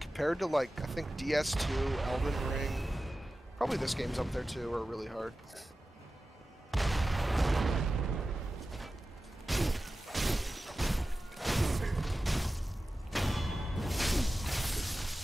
Compared to like, I think DS2, Elden Ring, probably this game's up there too, are really hard.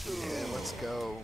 Yeah, let's go.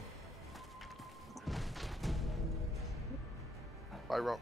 Bye, Ron.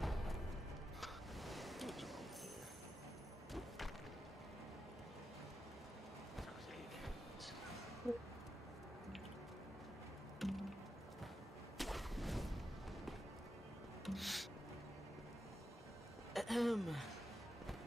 Um,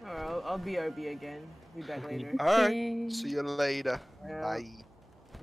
Alright, I'll, I'll BRB again. Be back later. Alright, Okay. see you later. Yeah, Bye.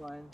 Fine.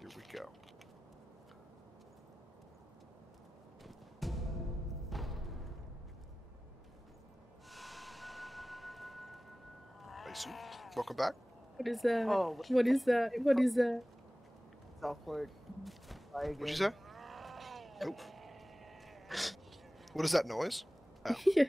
Here we go. Nice. Welcome back. What is that? Oh, What is that? What is that? it's awkward. What'd you say? Oh. What is that noise? Oh, Yeah.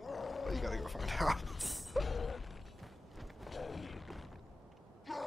well, you gotta go find out.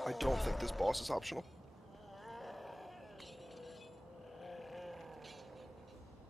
I don't think this boss is optional.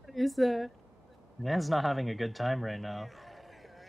What is that? Man's not having a good time right now.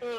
You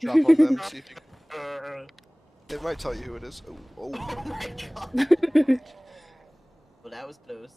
drop on them, see if you can. It might tell you who it is. Oh, oh. My god. Well, that was close.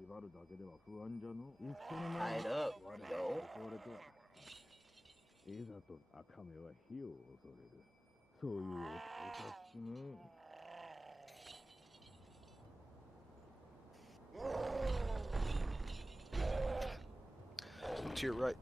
赤鬼め縛るだけでは不安じゃのいっその Tied up, yo. れといざと赤目は火を恐れるそういうおかしね to your right.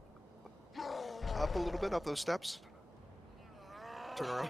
Up a little bit, up those steps. Turn around.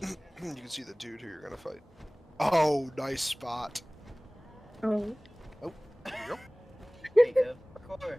you can see the dude who you're gonna fight. Oh, nice spot. Oh. Oh, there we go. There you go. Parkour.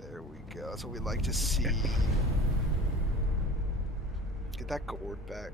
There we go. That's what we like to see. Get that gourd back.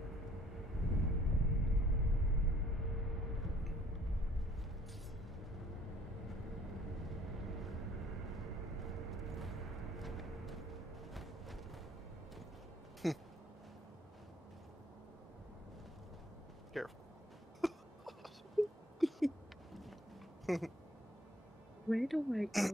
Where do I go?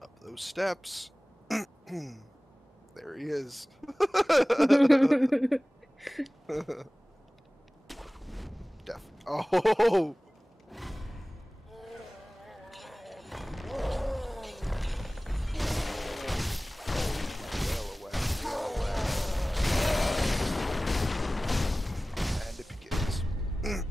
Up those steps. there he is. Def. Oh.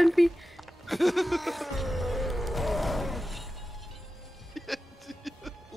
body slammed me.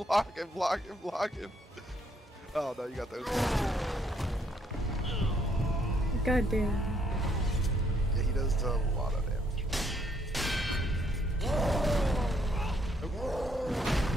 lock him, lock him, lock him. Oh no, you got those. God damn. Yeah, he does a lot of damage.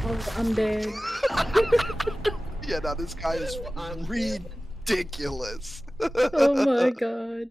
Oh, I'm dead. Yeah, now this guy is ridiculous. oh my god.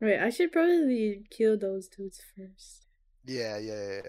Wait, I should probably kill those dudes first. Yeah, yeah, yeah,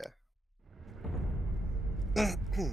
yeah.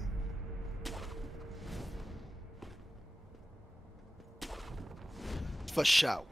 For show.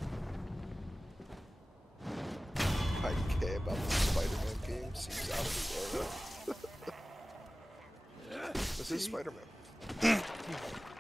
I care about the Spider-Man game. Seems out of order. this is Spider-Man.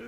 Oh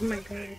my god.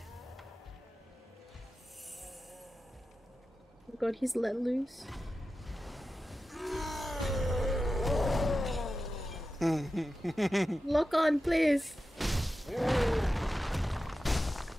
Oh god, he's let loose. Lock on, please.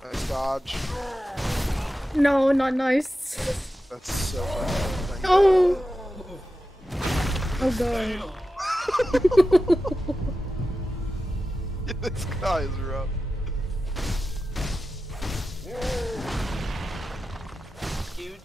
Nice dodge. No, not nice. That's so bad. Oh. Oh god. this guy is rough. Huge.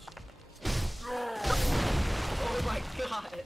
Oh my god.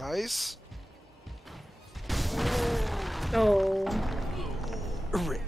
Nice. Oh. Rip.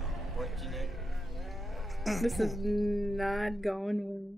This is not going well.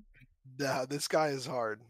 Nah, this guy is hard.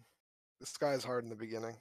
This guy is hard in the beginning.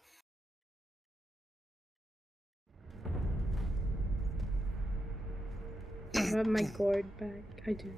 I have my gourd back. I do.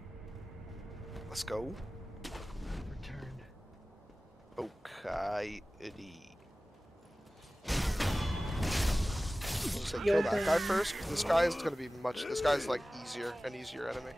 Let's go. Returned. Okay, Say kill that guy first. This guy is gonna be much. This guy's like easier, an easier enemy.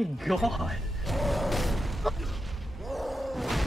my god.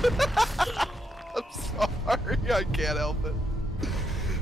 I'm sorry, I can't help it.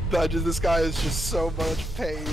That just this guy is just so much pain,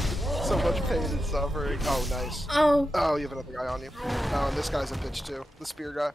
so much pain and suffering. Oh, nice. Oh. Oh, you have another guy on you. Oh, and this guy's a bitch too. The spear guy.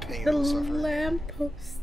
Pain The and suffering. lamppost.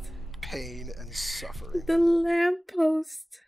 Pain and suffering. The lamppost.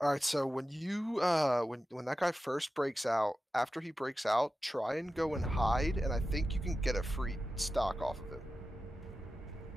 All right, so when you uh when when that guy first breaks out, after he breaks out, try and go and hide, and I think you can get a free stock off of him.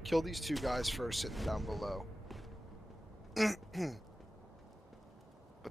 Kill these two guys first, sitting down below. but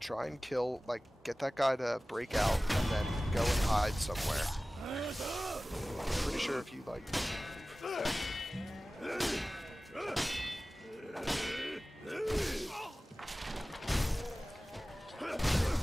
try and kill, like, get that guy to break out, and then go and hide somewhere. I'm pretty sure if you like.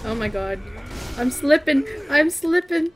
Oh my god. I'm slipping. I'm slipping.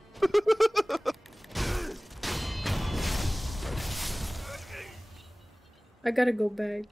I gotta go back.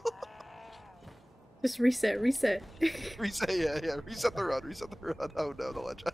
Just reset, reset. Reset, yeah, yeah. Reset the run. Reset the run. Oh no, the ledge.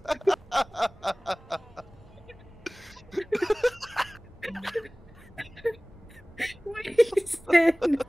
Why did he stand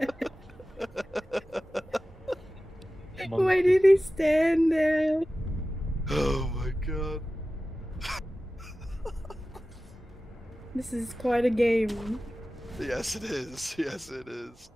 there? Why did he stand there? oh my god. This is quite a game. Yes, it is. Yes, it is.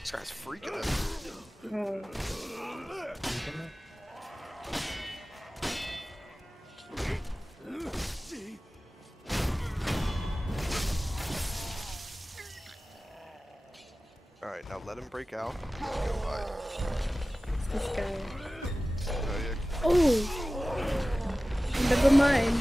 This guy's freaking it. Oh. Alright, now let him break out. This guy. Oh, yeah. Oh! Never mind.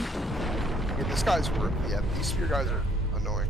Yeah, this guy's wor- yeah, these spear guys are annoying.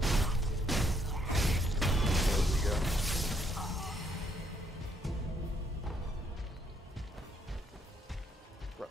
There we go. Right.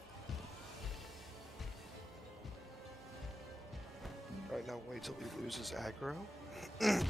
Right now, wait till he loses aggro, and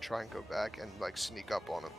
try and go back and like sneak up on him.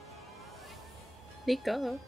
Nico.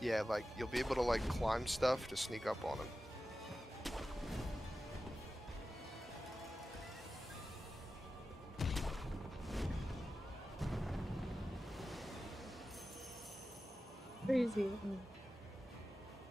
Yeah, like you'll be able to like climb stuff to sneak up on him. He? Oh.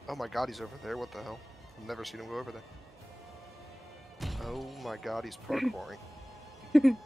Oh my god, he's over there. What the hell? I've never seen him go over there. Oh my god, he's parkouring.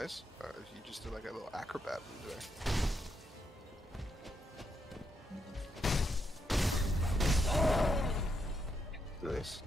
nice. Uh, you just did like a little acrobat move there. Nice.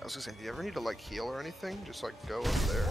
I was gonna say, do you ever need to like heal or anything? Just like go up there.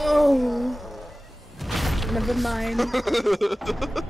Oh. Never mind.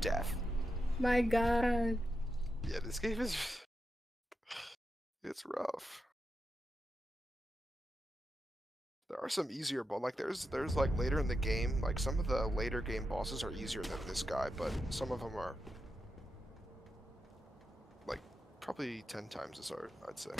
Death. My god. Yeah, this game is. It's rough. There are some easier, but like there's there's like later in the game, like some of the later game bosses are easier than this guy, but some of them are like probably ten times as hard, I'd say.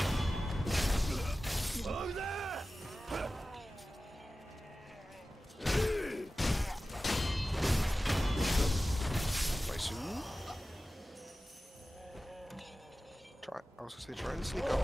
Try. I was gonna say try and sneak up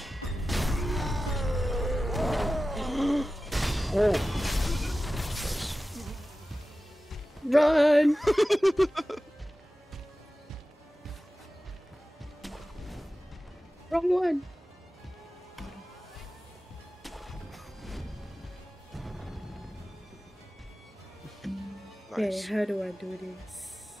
Okay, how do I do this?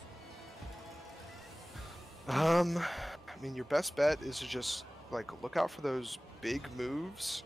Um, I mean, your best bet is to just like look out for those big moves,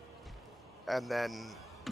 and then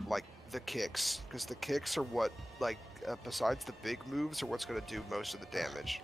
like the kicks, because the kicks are what like uh, besides the big moves are what's gonna do most of the damage.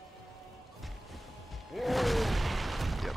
Yep.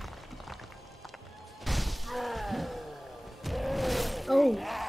Oh.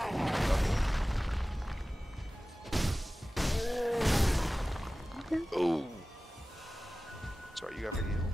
Oh. Sorry, you have a heal.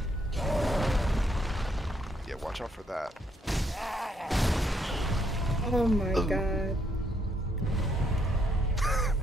Yeah, watch out for that. Oh my oh. god.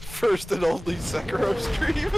First and only Sekiro stream.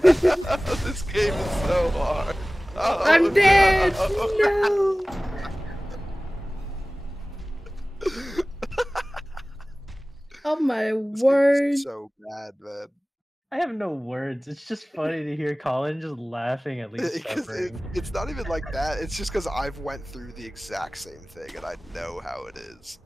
this game is so hard. Oh, I'm dead! no. No! My word. So bad, man. I have no words. It's just funny to hear Colin just laughing at least Because it, it's not even like that. It's just because I've went through the exact same thing and I know how it is.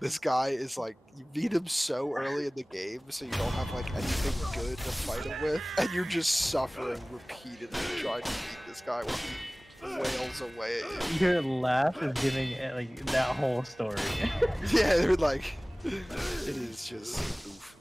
This guy is like you beat him so early in the game, so you don't have like anything good to fight him with, and you're just suffering repeatedly trying to beat this guy while he wails away. Your laugh is giving it like that whole story. Yeah, they're like, it is just oof.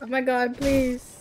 Oh my god, please.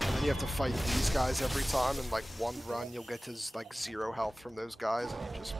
And then you have to fight these guys every time, and like one run you'll get to like zero health from those guys, and you're just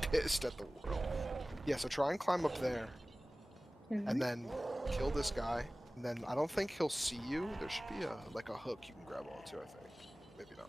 pissed at the world. Yeah, so try and climb up there, Mhm. and then kill this guy, and then I don't think he'll see you. There should be a like a hook you can grab onto. I think, maybe not.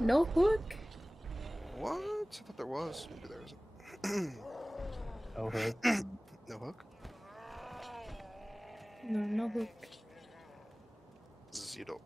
No hook? What? I thought there was. Maybe there isn't. Oh, hook. no hook. No, no hook. Zero.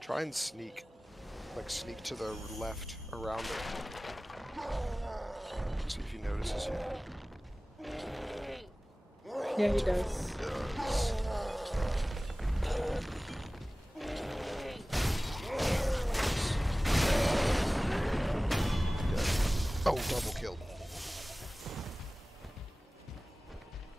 Try and sneak. Like sneak to the left around it. See if he notices you. Yeah, he does. Does. Oh, double kill.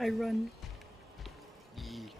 I run. Yee.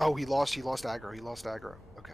Oh, he lost. He lost aggro. He lost aggro. Okay.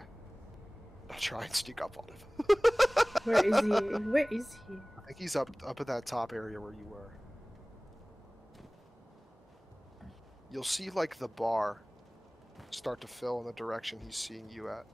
I'll try and sneak up on him. Where is he? Where is he? I think he's up up at that top area where you were. You'll see like the bar start to fill in the direction he's seeing you at.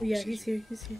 Oh, yeah, he's here. He's here.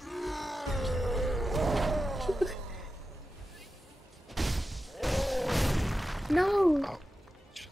no! Oh,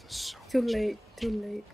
so Too much. late. Too late.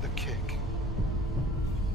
The kick.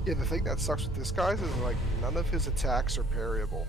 Yeah, the thing that sucks with this guy is like none of his attacks are parryable.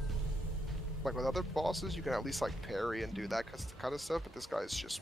Like with other bosses, you can at least like parry and do that kind of stuff, but this guy's just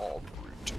all brute.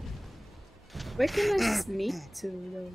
Where can I sneak to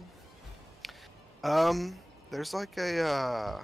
though? Um, there's like a uh,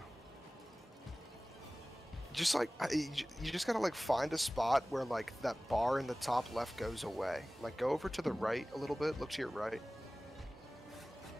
just like I- you you just gotta like find a spot where like that bar in the top left goes away. Like go over to the right a little bit. Look to your right.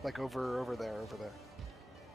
Like over over there, over there.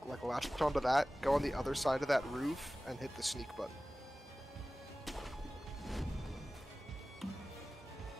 Like latch onto that. Go on the other side of that roof and hit the sneak button.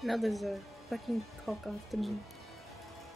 Now there's a fucking cock after me.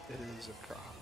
It is a cock.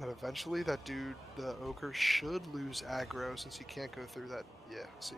And eventually that dude, the ogre, should lose aggro since he can't go through that. Yeah, see.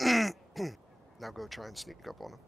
now go try and sneak up on him.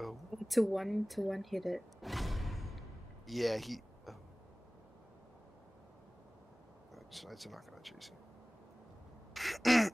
Oh. oh. To one, to one hit it. Yeah, he. Oh. It's, it's not gonna chase you.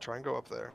Try and go up there,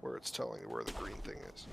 where it's telling you where the green thing is.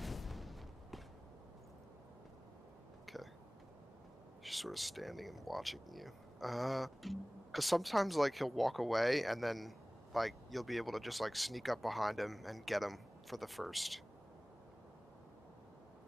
Okay. Just sort of standing and watching you. Uh, cause sometimes like he'll walk away and then like you'll be able to just like sneak up behind him and get him for the first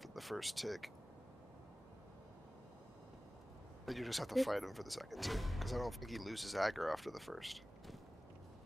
for the first tick. But you just have to fight him for the second tick, because I don't think he loses aggro after the first.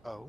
Oh?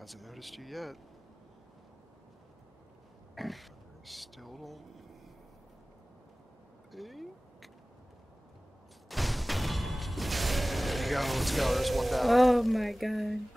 Hasn't noticed you yet. Still don't think. There you go, let's go, there's one down. Oh my god.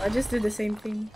I just did the same thing.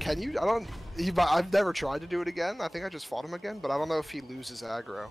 Can you? I don't. He, I've never tried to do it again. I think I just fought him again, but I don't know if he loses aggro.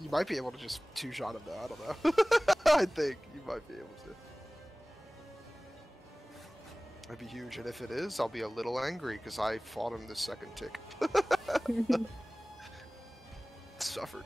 You might be able to just two shot him though. I don't know. I think you might be able to. That'd be huge, and if it is, I'll be a little angry because I fought him the second tick. Suffered.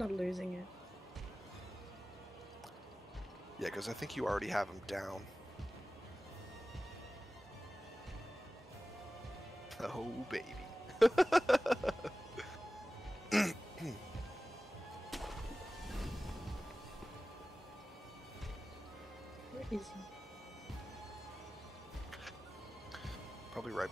Not losing it. Yeah, because I think you already have him down. Oh, baby.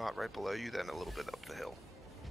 not right below you, then a little bit up the hill.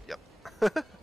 Yep.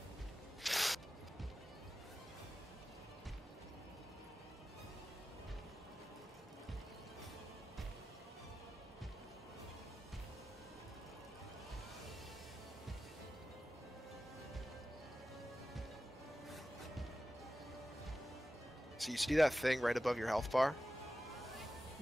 So you see that thing right above your health bar?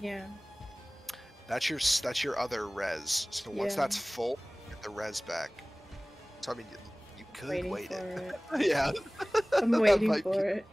Yeah. That's your that's your other res. So once Yeah. that's full, the res back. So I mean, you, you could Waiting wait for it. it. yeah. I'm waiting for it.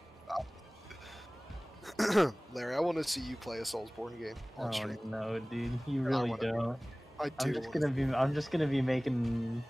Larry, I want to see you play a Soulsborne game on Oh stream. no, dude, you I really wanna- don't. I do. I'm just gonna be I'm just gonna be making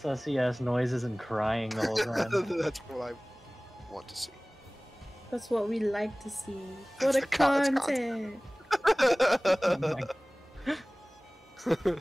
sussy ass noises and crying the whole time. That's what I want to see. That's what we like to see. What a the the con- it's content. Oh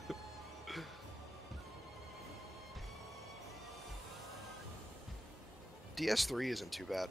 DS3 isn't too bad.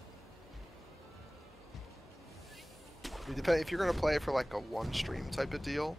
Depend if you're gonna play for like a one stream type of deal.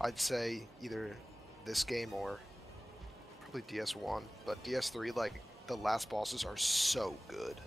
I'd say either this game or probably DS1, but DS3 like the last bosses are so good.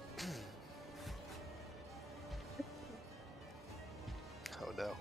oh no,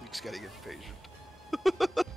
Luke's getting impatient. Here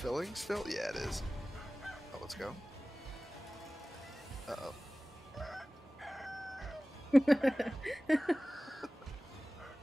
filling still? Yeah, it is. Oh, let's go. Uh oh.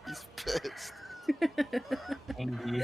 He's pissed. Angry.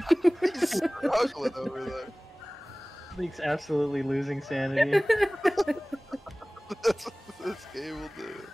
He's struggling over there. Leek's absolutely losing sanity. That's what this game will do.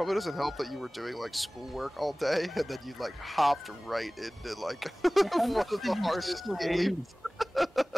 Probably doesn't help that you were doing like schoolwork all day and then you like hopped right into like one of the hardest games.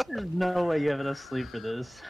There's no way you have enough sleep for this.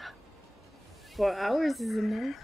Four hours is enough.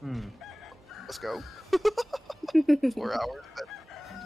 Hmm. Let's go. Four hours. Then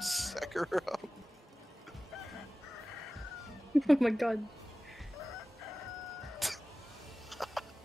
Sekiro. oh my god.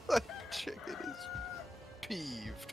That chicken is peeved.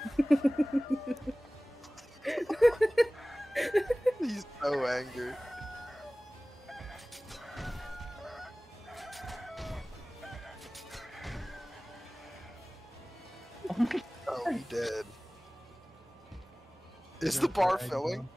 He's so angry. Oh, oh he did. Is the bar filling?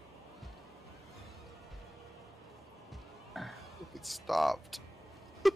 It stopped. this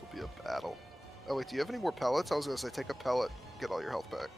will be a battle. Oh wait, do you have any more pellets? I was gonna say take a pellet, get all your health back.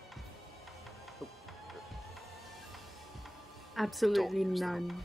Absolutely none.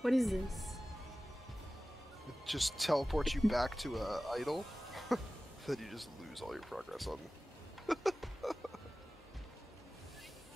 What is this? It just teleports you back to a idle. then you just lose all your progress on.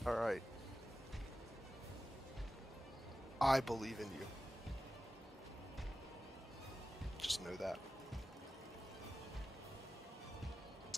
all right. I believe in you. Just know that.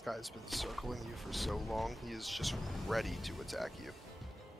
Guy's been circling you for so long, he is just ready to attack you.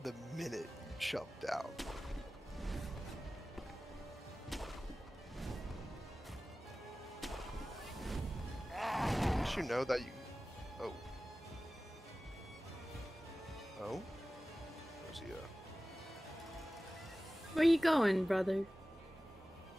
The minute you jump down. Did you know that you... Oh. Oh? Where's he at? Where are you going, brother?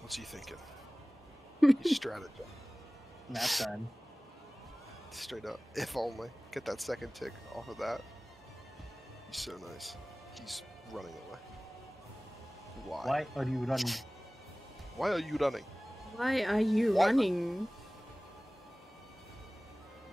What's he thinking? He's strategizing. Nap time. Straight up. If only. Get that second tick off of that. He's so nice. He's running away. Why? Why are you running? Why are you running? Why are you What? running?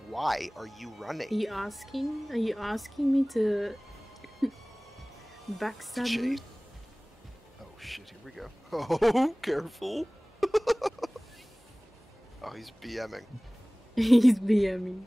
Why are you running? Are you asking? Are you asking me to backstab you? Chase. Oh shit, here we go. Oh, careful. oh, he's BMing. He's BMing.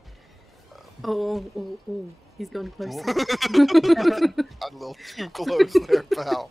Oh, oh, oh, oh. He's going close. a little too close there, pal.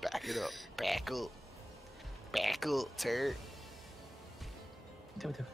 Back it up. Back up. Back up, turd. Don't do-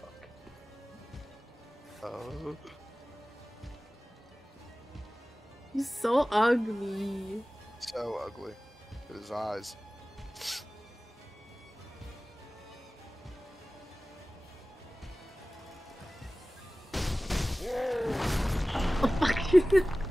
Fuck. Oh. He's so ugly. So ugly. Look at his eyes.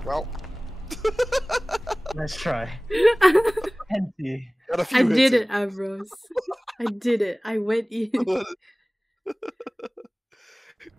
Well, Let's try. Empty. got a few I hits did in. it, Ambrose. I did it. I went in.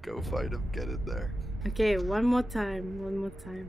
Go fight him. Get in there. Okay, one more time. One more time.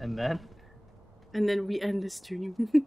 And then and then we end the stream.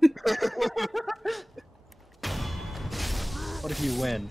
What if you win?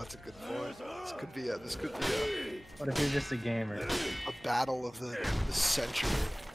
That's a good point. This could be a this could be a, What if you're just a gamer? a battle of the, the century.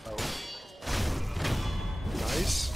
Oh. Nice.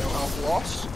No health loss.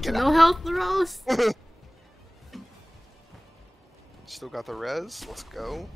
Get no out. health loss. Still got the res. Let's go.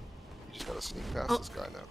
You just gotta sneak past Oh. this guy now.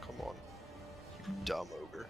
Come on. You dumb ogre.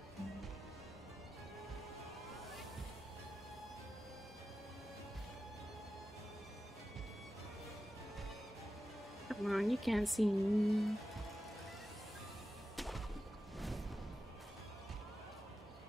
Come on, you can't see me.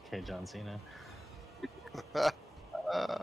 Okay, John Cena. Uh,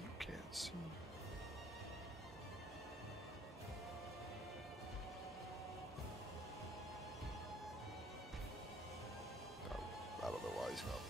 you can't see. Oh, I don't know why he's not.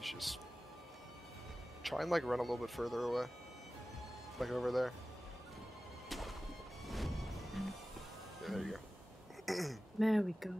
He's just try and like run a little bit further away, like over there. Yeah, there you go. There we go.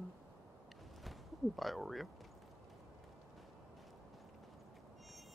Bye, Oreo.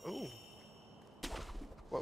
Oh. Whoa.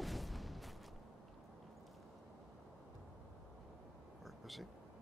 Where was he?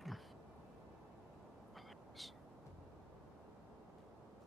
Oh, is.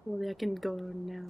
Well, I can go now.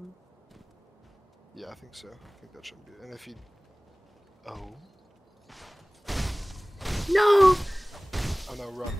Yeah, I think so. I think that shouldn't be. And if he. Oh. No! Oh no, run.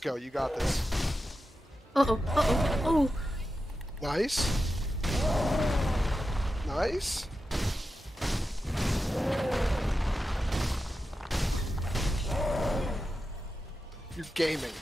Go. You got this. Uh oh, uh oh, oh! Nice. Nice. You're gaming.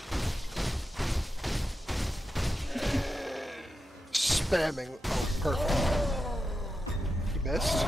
Spamming. Oh, perfect. You missed.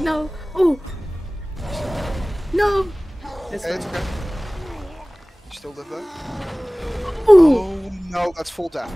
No! Oh! No! It's Hey, it's okay. You still live there? Ooh! Oh no, that's full death.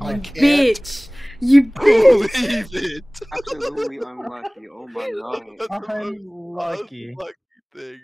I You can't bitch! You bitch! believe it. Absolutely unlucky. Oh my god. That's the most Unlucky. unlucky thing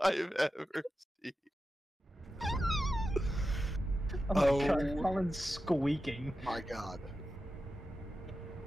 I have ever seen. Oh my Oh. god, Colin's squeaking. My God.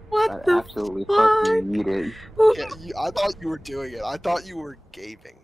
What I the absolutely fuck? fucking need it. Yeah, you, I thought you were doing it. I thought you were gaming.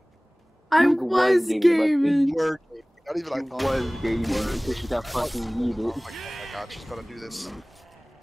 I You was was gaming, gaming. You were gaming. Not even I She thought. was gaming until she got fucking needed. Oh my, oh my God, she's gonna do this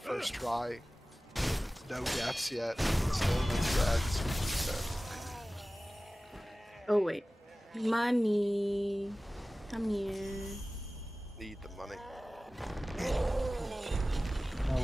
first try. No deaths yet. Still no deaths. Oh wait. Money. Come here. Need the money.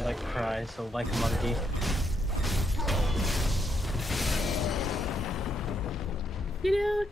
Like cry, so like monkey. Get out!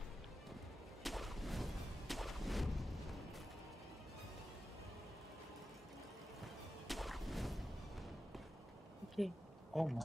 Okay. Oh my.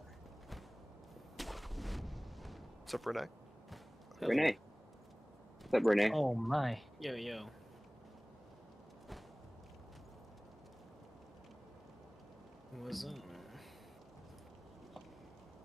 What's up, Renee? Renee. What's up, Renee? Oh my. Yo, yo. What's up?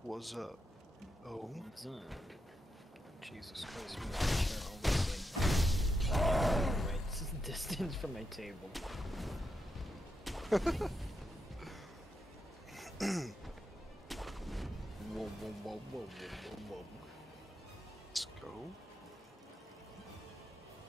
What's up? Oh. What's up? Jesus Christ, my chair almost like right distance from my table. Whoa, whoa, whoa. Let's go.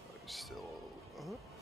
I'm still. Uh,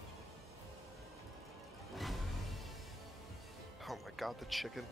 Oh my god, the chicken.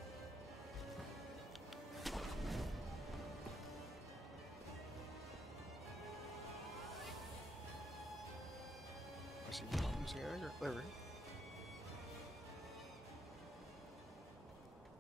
Is he using anger? There we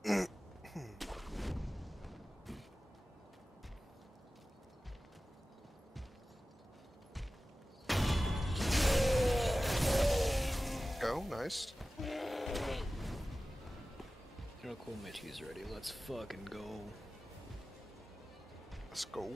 go. go, nice. Oh, Hero Cool Michi's ready. Let's fucking go. Let's go.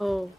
Oh.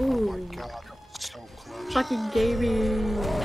Oh my god, that was so close. Fucking gaming. Gaming.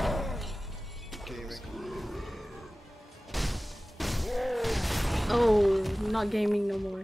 Not gaming no more.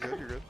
You're good, you're good.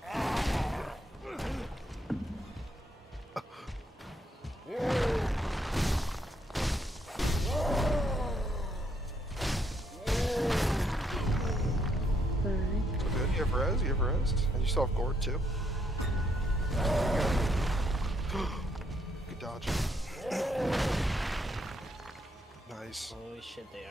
Alright. So good. You have res, you have res. And you still have gourd too.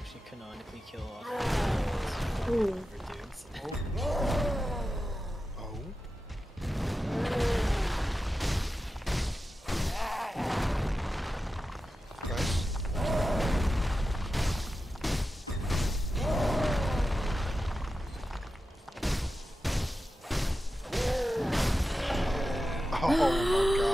Actually canonically kill off Ooh. dudes. Oh,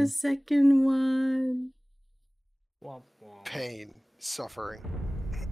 the mm. second one. Womp womp. Pain. Suffering.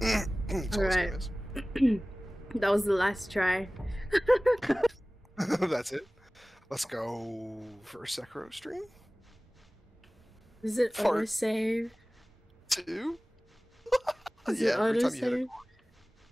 That's all this Alright. that was the last try. That's it. Let's go for a Sekiro stream. Is it For- autosave? Two? Is yeah, it every time you hit a autosave? gourd,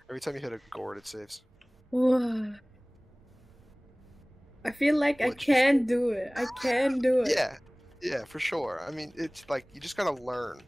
every time you hit a gourd, it saves. Whoa. I feel like I What'd you can do it. I can do it. Yeah, yeah, for sure. I mean, it's like you just gotta learn.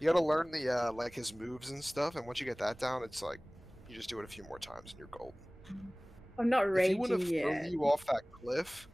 You gotta learn the uh, like his moves and stuff, and once you get that down, it's like you just do it a few more times and you're gold. I'm not If he would have thrown you off that cliff,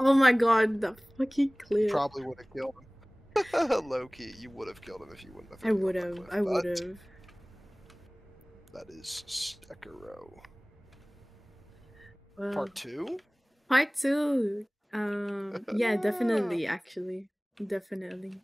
Oh my god, the fucking clip. probably would have killed him. Low key, you would have killed him if you wouldn't have. I thrown him off would have. I would have. That is Sekiro. Part two. part two. Um, yeah, definitely. Actually, definitely.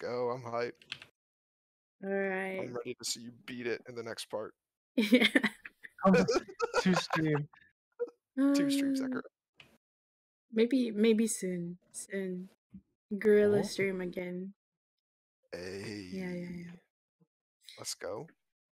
Go. I'm hyped. All right. I'm ready to see you beat it in the next part. Yeah. Two stream. Two streams, Sekiro. Maybe, maybe soon. Soon. Guerrilla Oh. stream again. Hey. Yeah, yeah, yeah. Let's go.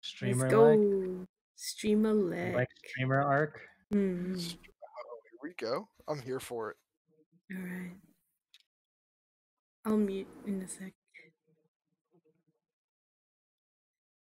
Streamer Let's go. like. Streamer leg. Like streamer arc. Hmm. Oh, here we go. I'm here for it. All right. I'll mute in a sec.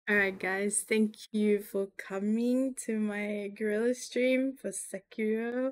Alright, guys, thank you for coming to my Guerrilla stream for Sekiro.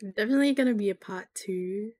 Definitely gonna be a part two.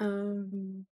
Um,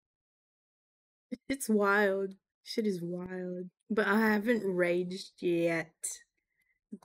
it's wild. Shit is wild. But I haven't raged yet.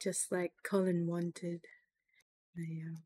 Just like Colin wanted. Yeah.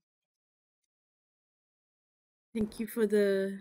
Thank you for the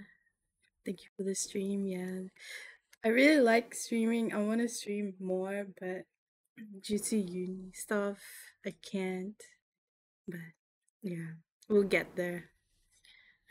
thank you for the stream, yeah. I really like streaming. I want to stream more, but due to uni stuff, I can't. But yeah, we'll get there.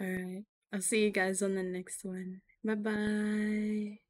All right. I'll see you guys on the next one. Bye bye.